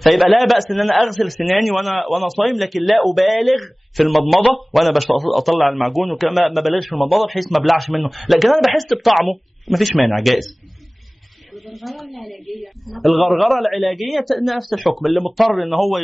فيبقى لا بأس إن أنا أغسل سناني وأنا وأنا صايم لكن لا أبالغ في المضمضة وأنا بش أطلع المعجون وكده. ما ببالغش في المضمضة بحيث ما أبلعش منه. لكن أنا بحس بطعمه. مفيش مانع. جائز. العلاجية ت- نفس الحكم. اللي مضطر إن هو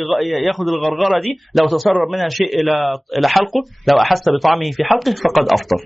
ياخد الغرغرة دي لو تسرب منها شيء إلى إلى حلقه لو أحس بطعمه في حلقه فقد أفطر.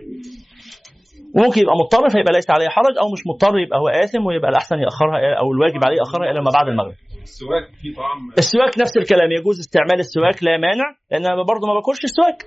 وممكن يبقى مضطر فيبقى ليس عليه حرج أو مش مضطر يبقى هو آثم ويبقى الأحسن يأخرها أو الواجب عليه يأخرها إلى ما بعد المغرب. السواك فيه طعم. السواك نفس الكلام يجوز استعمال السواك لا مانع لأن أنا برضه ما باكلش السواك.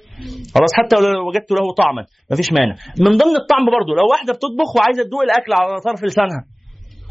خلاص حتى لو وجدت له طعما مفيش مانع. من ضمن الطعم برضه لو واحدة بتطبخ وعايزة تدوق الأكل على طرف لسانها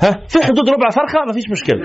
ها في حدود ربع فرخة مفيش مشكلة.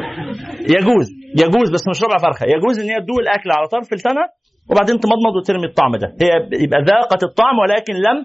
يجوز يجوز بس مش ربع فرخة. يجوز إن هي تدوق الأكل على طرف لسانها وبعدين تمضمض وترمي الطعم ده. هي يبقى ذاقت الطعم ولكن لم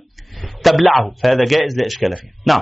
تبلعه فهذا جائز لا اشكال فيه. نعم.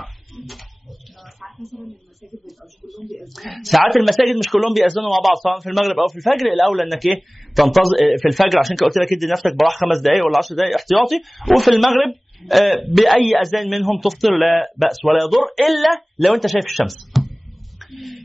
ساعات المساجد مش كلهم بيأذنوا مع بعض سواء في المغرب أو في الفجر. الأولى إنك إيه تنتظر في الفجر عشان كده قلت لك ادي نفسك براح خمس دقائق ولا 10 دقائق احتياطي. وفي المغرب آه، بأي أذان منهم تفطر لا بأس ولا يضر إلا لو أنت شايف الشمس.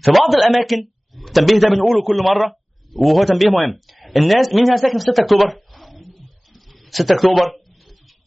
في بعض الأماكن التنبيه ده بنقوله كل مرة وهو تنبيه مهم. الناس مين هنا ساكن في 6 أكتوبر؟ 6 أكتوبر.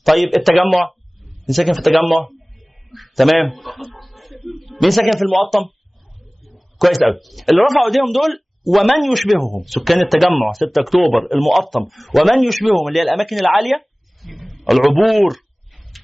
طيب التجمع مين ساكن في التجمع؟ تمام. مين ساكن في المقطم؟ كويس قوي اللي رفعوا إيديهم دول ومن يشبههم؟ سكان التجمع 6 أكتوبر المقطم. ومن يشبههم؟ اللي هي الأماكن العالية؟ العبور.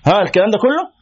ها الكلام ده كله؟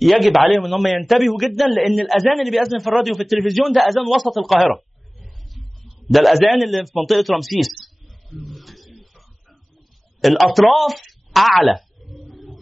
يجب عليهم إن هم ينتبهوا جدا لأن الأذان اللي بيأذن في الراديو وفي التلفزيون ده أذان وسط القاهرة. ده الأذان اللي في منطقة رمسيس. الأطراف أعلى.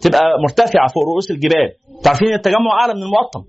تبقى مرتفعة فوق رؤوس الجبال. تعرفين التجمع أعلى من المقطم.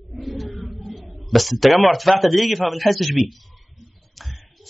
بس التجمع ارتفاع تدريجي فما بنحسش بيه.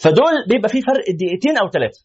فدول بيبقى في فرق دقيقتين أو ثلاثة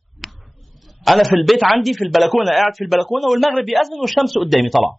أنا في البيت عندي في البلكونة قاعد في البلكونة والمغرب بيأذن والشمس قدامي طالعه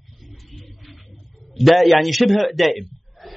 ده يعني شبه دائم.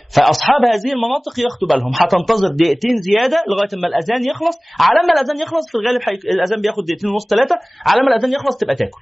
فأصحاب هذه المناطق ياخدوا بالهم. هتنتظر دقيقتين زيادة لغاية ما الأذان يخلص. على ما الأذان يخلص في الغالب حي... الأذان بياخد دقيقتين ونص ثلاثة على ما الأذان يخلص تبقى تاكل.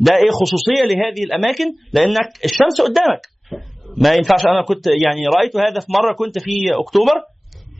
ده إيه خصوصية لهذه الأماكن؟ لأنك الشمس قدامك. ما ينفعش أنا كنت يعني رأيت هذا في مرة كنت في أكتوبر.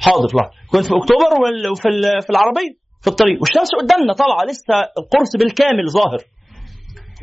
حاضر لا. كنت في أكتوبر وفي في العربية في الطريق. والشمس قدامنا طالعة لسه القرص بالكامل ظاهر.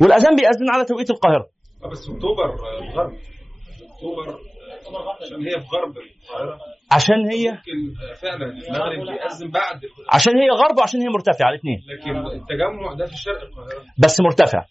والأذان بيأذن على توقيت القاهرة. آه، بس أكتوبر آه، الغرب أكتوبر عشان هي في غرب القاهرة. عشان هي ممكن آه، فعلا المغرب بيأذن بعد عشان هي غرب وعشان هي مرتفعة الاثنين. لكن التجمع ده في شرق القاهرة. بس مرتفع.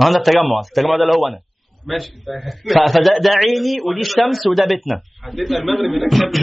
ما هو التجمع التجمع ده اللي هو أنا. ماشي. فده ده عيني ودي الشمس وده بيتنا. هتبقى المغرب هناك شمس.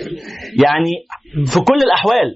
يعني في كل الأحوال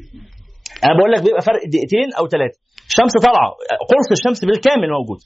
أنا بقول لك بيبقى فرق دقيقتين أو ثلاثة الشمس طالعة قرص الشمس بالكامل موجود.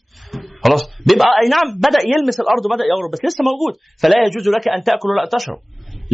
خلاص؟ بيبقى أي نعم بدأ يلمس الأرض وبدأ يغرب بس لسه موجود. فلا يجوز لك أن تأكل ولا تشرب.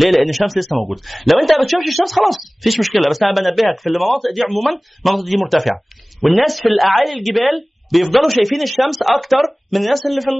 ليه؟ لأن الشمس لسه موجوده. لو أنت ما بتشوفش الشمس خلاص مفيش مشكلة. بس أنا بنبهك في المناطق دي عموما المناطق دي مرتفعة. والناس في الأعالي الجبال بيفضلوا شايفين الشمس أكتر من الناس اللي في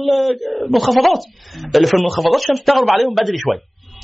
المنخفضات. اللي في المنخفضات الشمس بتغرب عليهم بدري شوية.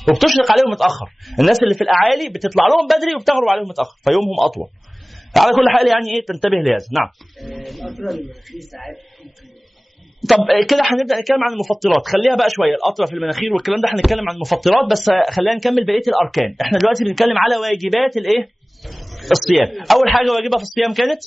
وبتشرق عليهم متأخر. الناس اللي في الأعالي بتطلع لهم بدري وبتغرب عليهم متأخر فيومهم أطول. على كل حال يعني إيه تنتبه لهذا نعم طب كده هنبدأ نتكلم عن المفطرات خليها بقى شوية القطره في المناخير والكلام ده هنتكلم عن المفطرات بس خلينا نكمل بقية الأركان إحنا دلوقتي بنتكلم على واجبات الإيه الصيام. أول حاجة واجبها في الصيام كانت؟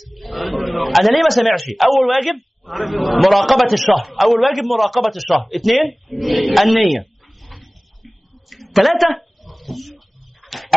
أنا ليه ما سمعش؟ أول واجب مراقبة الشهر. أول واجب مراقبة الشهر. اثنين النية. ثلاثة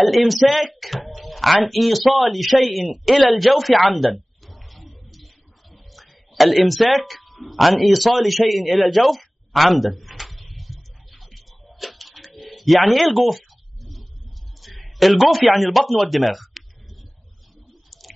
الإمساك عن إيصال شيء إلى الجوف عمدا. الإمساك عن إيصال شيء إلى الجوف عمدا. يعني إيه الجوف؟ الجوف يعني البطن والدماغ.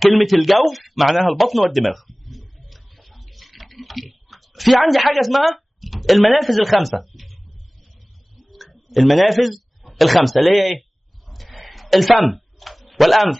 كلمة الجوف معناها البطن والدماغ. في عندي حاجة اسمها المنافذ الخمسة. المنافذ الخمسة اللي هي إيه؟ الفم والأنف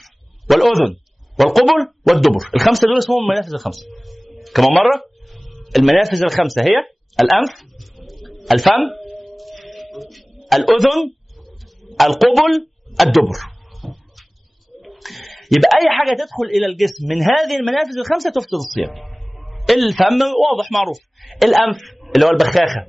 والأذن والقبل والدبر. الخمسة دول اسمهم المنافذ الخمسة. كمان مرة المنافذ الخمسة هي الأنف الفم الأذن القبل الدبر. يبقى أي حاجة تدخل إلى الجسم من هذه المنافذ الخمسة تفسد الصيام. الفم واضح معروف. الأنف اللي هو البخاخة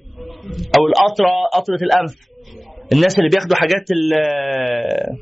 أو القطرة قطرة الأنف. الناس اللي بياخدوا حاجات ال-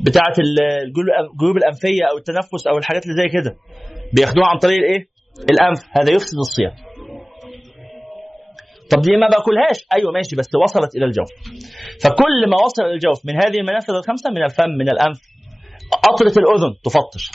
بتاعة الجيوب- الأنفية أو التنفس أو الحاجات اللي زي كده. بياخدوها عن طريق الإيه؟ الأنف. هذا يفسد الصيام. طب دي ما باكلهاش؟ أيوه ماشي بس وصلت إلى الجوف. فكل ما وصل إلى الجوف من هذه المنافذ الخمسة من الفم من الأنف قطرة الأذن تفطش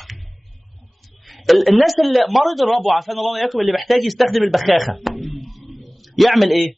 ال- الناس اللي مرض الربو عافانا الله وإياكم اللي محتاج يستخدم البخاخة. يعمل إيه؟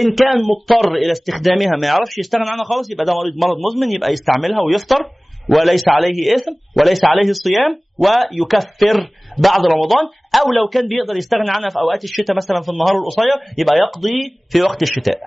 إن كان مضطر إلى استخدامها ما يعرفش يستغنى عنها خالص يبقى ده مريض مرض مزمن يبقى يستعملها ويفطر وليس عليه إثم وليس عليه صيام ويكفر بعد رمضان أو لو كان بيقدر يستغنى عنها في أوقات الشتاء مثلا في النهار القصير يبقى يقضي في وقت الشتاء.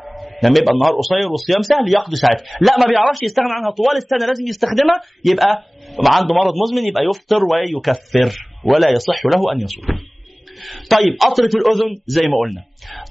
لما يبقى النهار قصير والصيام سهل يقضي ساعتها. لا ما بيعرفش يستغنى عنها طوال السنة لازم يستخدمها يبقى عنده مرض مزمن يبقى يفطر ويكفر ولا يصح له أن يصوم. طيب قطرة الأذن زي ما قلنا.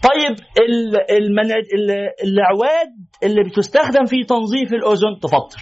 طيب ال- المنا... ال- الأعواد اللي بتستخدم في تنظيف الأذن تفطر.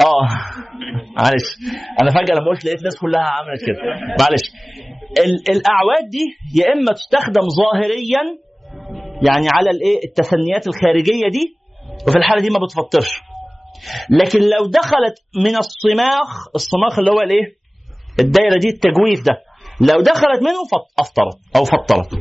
آه معلش. أنا فجأة لما قلت لقيت الناس كلها عملت كده. معلش. ال- الأعواد دي يا إما تستخدم ظاهريا يعني على الإيه؟ التثنيات الخارجية دي وفي الحالة دي ما بتفطرش. لكن لو دخلت من الصماخ الصماخ اللي هو الإيه؟ الدايرة دي التجويف ده لو دخلت منه فط- أفطرت أو فطرت.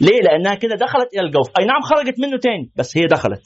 ليه؟ لأنها كده دخلت إلى الجوف. أي نعم خرجت منه تاني بس هي دخلت.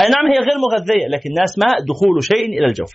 أي نعم هي غير مغذية لكنها اسمها دخول شيء إلى الجوف.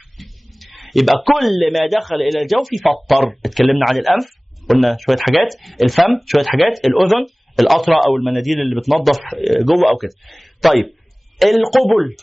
يبقى كل ما دخل إلى الجوف فطر. اتكلمنا عن الأنف قلنا شوية حاجات الفم شوية حاجات الأذن القطره أو المناديل اللي بتنظف جوه أو كده. طيب القبل.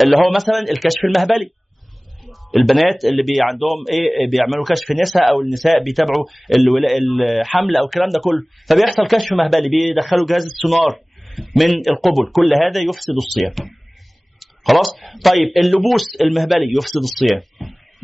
اللي هو مثلا الكشف المهبلي. البنات اللي بي عندهم إيه بيعملوا كشف نساء أو النساء بيتابعوا الحمل أو الكلام ده كله. فبيحصل كشف مهبلي بيدخلوا جهاز السونار من القبل. كل هذا يفسد الصيام. خلاص؟ طيب اللبوس المهبلي يفسد الصيام.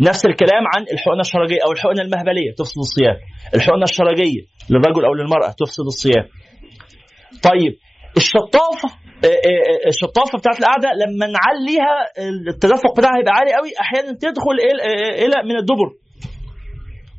نفس الكلام عن الحقنة الشرجية أو الحقنة المهبلية تفسد الصيام. الحقنة الشرجية للرجل أو للمرأة تفسد الصيام. طيب الشطافة الشطافة بتاعت القعدة لما نعليها التدفق بتاعها يبقى عالي قوي أحيانا تدخل إلى آه، من الدبر.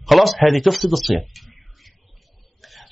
خلاص هذه تفسد الصيام.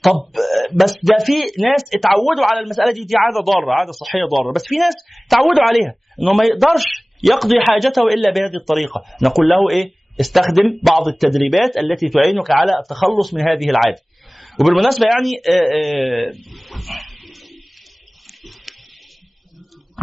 طب آه، بس ده في ناس اتعودوا على المسألة دي دي عادة ضارة عادة صحية ضارة بس في ناس اتعودوا عليها إنه ما يقدرش يقضي حاجته إلا بهذه الطريقة. نقول له إيه؟ استخدم بعض التدريبات التي تعينك على التخلص من هذه العادة. وبالمناسبة يعني آه، آه،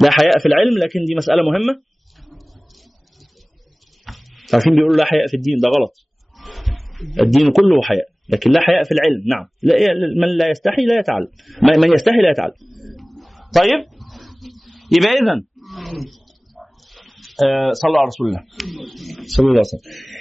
لا حياء في العلم لكن دي مسألة مهمة. عارفين بيقولوا لا حياء في الدين ده غلط. الدين كله حياء لكن لا حياء في العلم نعم. لا من لا يستحي لا يتعلم. من يستحي لا يتعلم. طيب؟ يبقى إذا آه صلوا على رسول الله. صلى الله عليه وسلم.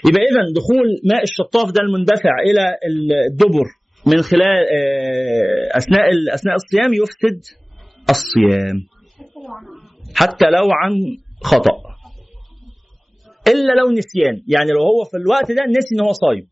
يبقى إذا دخول ماء الشطاف ده المندفع إلى الدبر من خلال آه أثناء أثناء الصيام يفسد الصيام. حتى لو عن خطأ. إلا لو نسيان. يعني لو هو في الوقت ده نسي إن هو صايم.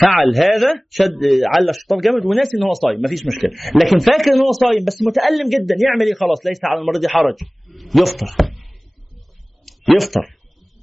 فعل هذا شد على الشيطان جامد وناسي إن هو صايم. مفيش مشكلة. لكن فاكر إن هو صايم بس متألم جدا. يعمل إيه؟ خلاص ليس على المريض حرج. يفطر. يفطر.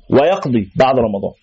ويقضي بعد رمضان.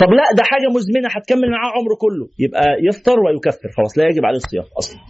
طب لا ده حاجة مزمنة هتكمل معاه عمره كله. يبقى يفطر ويكفر. خلاص لا يجب عليه الصيام أصلا.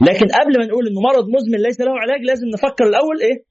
لكن قبل ما نقول إنه مرض مزمن ليس له علاج لازم نفكر الأول إيه؟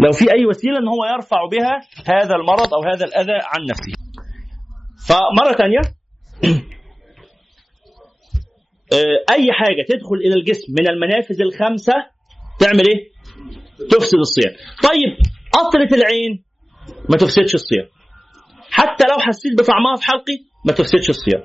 لو في أي وسيلة إن هو يرفع بها هذا المرض أو هذا الأذى عن نفسه. فمرة ثانية أي حاجة تدخل إلى الجسم من المنافذ الخمسة تعمل إيه؟ تفسد الصيام. طيب قطرة العين ما تفسدش الصيام. حتى لو حسيت بطعمها في حلقي ما تفسدش الصيام.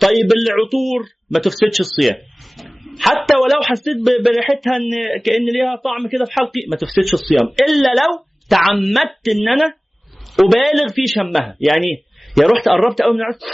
طيب العطور ما تفسدش الصيام. حتى ولو حسيت بريحتها ان كأن ليها طعم كده في حلقي ما تفسدش الصيام. إلا لو تعمدت إن أنا أبالغ في شمها. يعني؟ يا رحت قربت قوي من العطر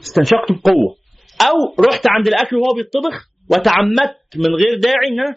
استنشقت بقوة. أو رحت عند الأكل وهو بيطبخ وتعمدت من غير داعي إن أنا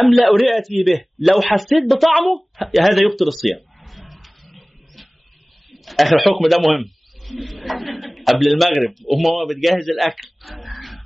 املا رئتي به. لو حسيت بطعمه هذا يبطل الصيام. آخر حكم ده مهم. قبل المغرب وهو بتجهز الأكل.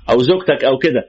أو زوجتك أو كده.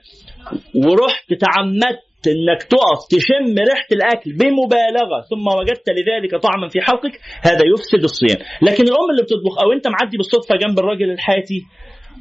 ورحت تعمدت إنك تقف تشم ريحة الأكل بمبالغة ثم وجدت لذلك طعما في حلقك هذا يفسد الصيام. لكن الأم اللي بتطبخ أو أنت معدي بالصدفة جنب الراجل الحاتي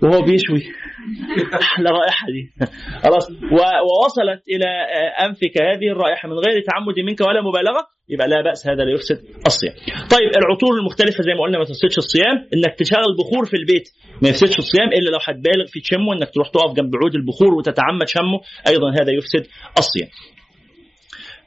وهو بيشوي أحلى رائحة دي خلاص ووصلت إلى آه، أنفك هذه الرائحة من غير تعمد منك ولا مبالغة يبقى لا بأس هذا لا يفسد الصيام. طيب العطور المختلفة زي ما قلنا ما تفسدش الصيام، إنك تشغل بخور في البيت ما يفسدش الصيام إلا لو هتبالغ في تشمه إنك تروح تقف جنب عود البخور وتتعمد شمه أيضا هذا يفسد الصيام.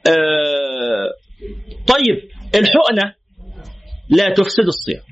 آه طيب الحقنة لا تفسد الصيام.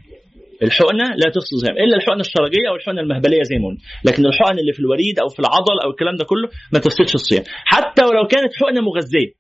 الحقنة لا تفسد الصيام إلا الحقنة الشرجيه أو الحقنة المهبلية زي ما قلنا. لكن الحقن اللي في الوريد أو في العضل أو الكلام ده كله ما تفسدش الصيام. حتى ولو كانت حقنة مغذية.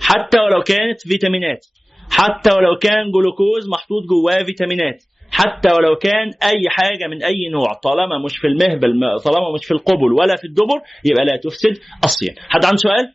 حتى ولو كانت فيتامينات. حتى ولو كان جلوكوز محطوط جواه فيتامينات. حتى ولو كان أي حاجة من أي نوع طالما مش في المهبل ما- طالما مش في القبل ولا في الدبر يبقى لا تفسد الصيام. حد عنده سؤال؟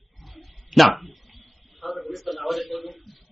نعم. بالنسبة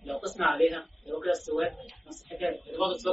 لو عليها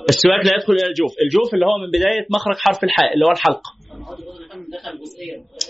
السواك لا يدخل إلى الجوف. الجوف اللي هو من بداية مخرج حرف الحاء اللي هو الحلق.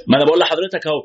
ما أنا بقول لحضرتك أهو.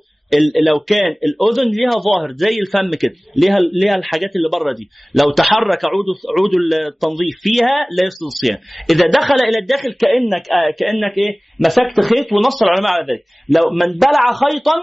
لو كان الأذن ليها ظاهر زي الفم كده ليها ليها الحاجات اللي بره دي لو تحرك عود عود التنظيف فيها لا يفسد الصيام. إذا دخل إلى الداخل كأنك آه كأنك إيه؟ مسكت خيط ونص العلماء على ذلك. لو من بلع خيطا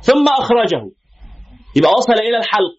ثم أخرجه يبقى وصل إلى الحلق.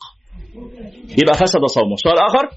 يبقى فسد صومه. سؤال آخر؟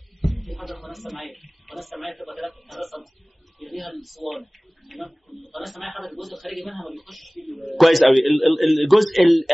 في حضرتك قناه سمعيه القناه السمعيه بتبقى ثلاث قناه يليها الصواني تمام؟ القناه السمعيه الجزء الخارجي منها ما بيخشش فيه كويس قوي ال- ال- الجزء ال-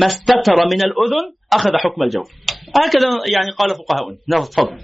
ما استتر من الأذن أخذ حكم الجوف. هكذا يعني قال فقهاؤنا. نعم اتفضل.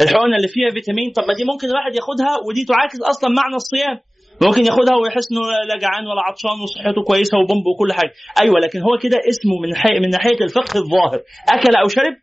الحقنة اللي فيها فيتامين طب ما دي ممكن الواحد ياخدها ودي تعاكس أصلا معنى الصيام. ممكن ياخدها ويحس إنه لا جعان ولا عطشان وصحته كويسة وبومب وكل حاجة. أيوه لكن هو كده اسمه من حي... من ناحية الفقه الظاهر. أكل أو شرب؟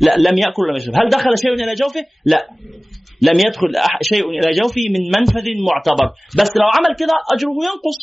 لا لم يأكل ولم يشرب. هل دخل شيء إلى جوفه؟ لا. لم يدخل شيء إلى جوفه من منفذ معتبر. بس لو عمل كده أجره ينقص.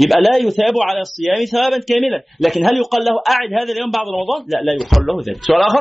يبقى لا يثاب على الصيام ثوابا كاملا. لكن هل يقال له أعد هذا اليوم بعد رمضان؟ لا لا يقال له ذلك. سؤال آخر؟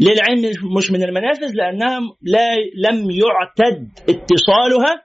العين مش من المنافذ لأنها لا لم يعتد اتصالها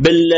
بال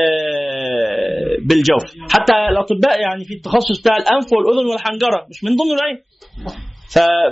بالجوف. حتى الأطباء يعني في التخصص بتاع الأنف والأذن والحنجرة مش من ضمن العين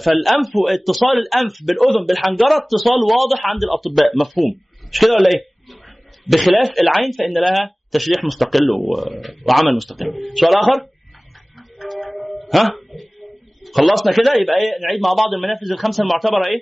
فالأنف اتصال الأنف بالأذن بالحنجرة اتصال واضح عند الأطباء. مفهوم. مش كده ولا إيه؟ بخلاف العين فإن لها تشريح مستقل وعمل مستقل. سؤال آخر؟ ها؟ خلصنا كده يبقى إيه نعيد مع بعض المنافذ الخمسة المعتبرة إيه؟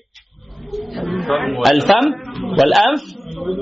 الفم والأنف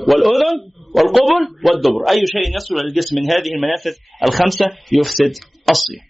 والأذن والقبل والدبر. أي شيء يصل إلى الجسم من هذه المنافذ الخمسة يفسد الصيام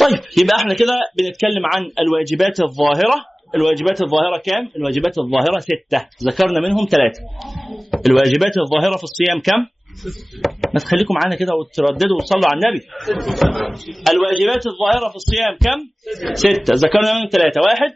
طيب يبقى إحنا كده بنتكلم عن الواجبات الظاهرة. الواجبات الظاهرة كام؟ الواجبات الظاهرة ستة. ذكرنا منهم ثلاثة. الواجبات الظاهرة في الصيام كم؟ ما تخليكم معانا كده وترددوا وتصلوا على النبي. الواجبات الظاهرة في الصيام كم؟ ستة. ذكرنا منهم ثلاثة. واحد.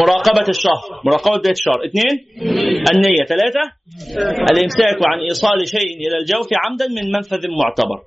مراقبة الشهر. مراقبة بداية الشهر. اثنين. النية. ثلاثة. الإمساك عن إيصال شيء إلى الجوف عمدا من منفذ معتبر.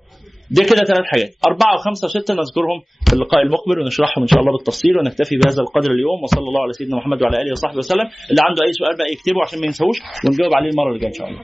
دي كده ثلاث حاجات. أربعة وخمسة وستة نذكرهم في اللقاء المقبل ونشرحهم إن شاء الله بالتفصيل ونكتفي بهذا القدر اليوم. وصلى الله على سيدنا محمد وعلى آله وصحبه وسلم. اللي عنده أي سؤال بقى يكتبه عشان ما ينساهوش ونجاوب عليه المرة اللي جاية إن شاء الله.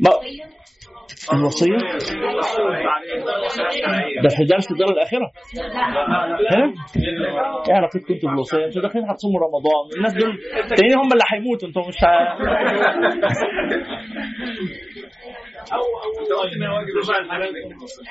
ما الوصية ده في درس الدار الآخرة ها؟ إيه علاقتكم أنتوا بالوصية؟ أنتوا داخلين هتصوموا رمضان الناس دول التانيين هم اللي هيموتوا أنتوا مش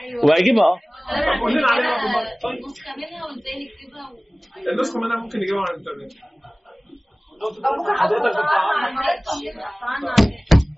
أيوه واجبها آه طب قول لنا عليها بقى. طيب. نسخه منها وازاي نكتبها. النسخة منها ممكن نجيبها على الإنترنت أو ممكن حضرتك تطلعنا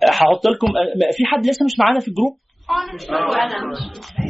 هحط لكم في حد لسه مش معانا في ال group؟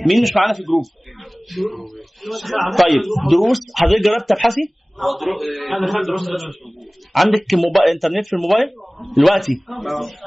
مين مش معانا في ال group؟ طيب دروس حضرتك جربت تبحثي؟ عندك موبايل انترنت في الموبايل؟ دلوقتي.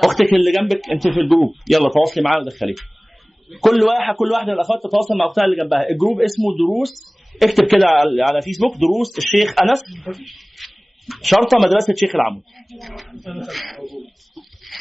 أختك اللي جنبك انت في ال group. يلا تواصلي معاها ودخليها. كل واحد كل واحدة من الأخوات تتواصل مع أختها اللي جنبها. ال group اسمه دروس. اكتب كده على فيسبوك دروس الشيخ أنس. شرطه مدرسة شيخ العمود.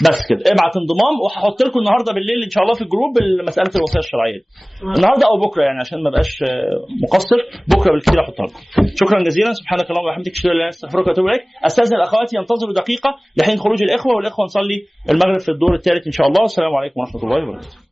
بس كده. ابعت انضمام وهحط لكم النهارده بالليل إن شاء الله في الجروب مساله الوصيه الشرعية. دي. النهارده أو بكرة يعني عشان ما بقاش آه، مقصر. بكرة بالكثير احطها لكم. شكرا جزيلا. سبحانك اللهم وبحمدك. أشهد أن لا إله إلا أنت أستغفرك وأتوب إليك. استاذن الأخوات ينتظروا دقيقة لحين خروج الإخوة والإخوة نصلي المغرب في الدور الثالث إن شاء الله. والسلام عليكم ورحمة الله وبركاته.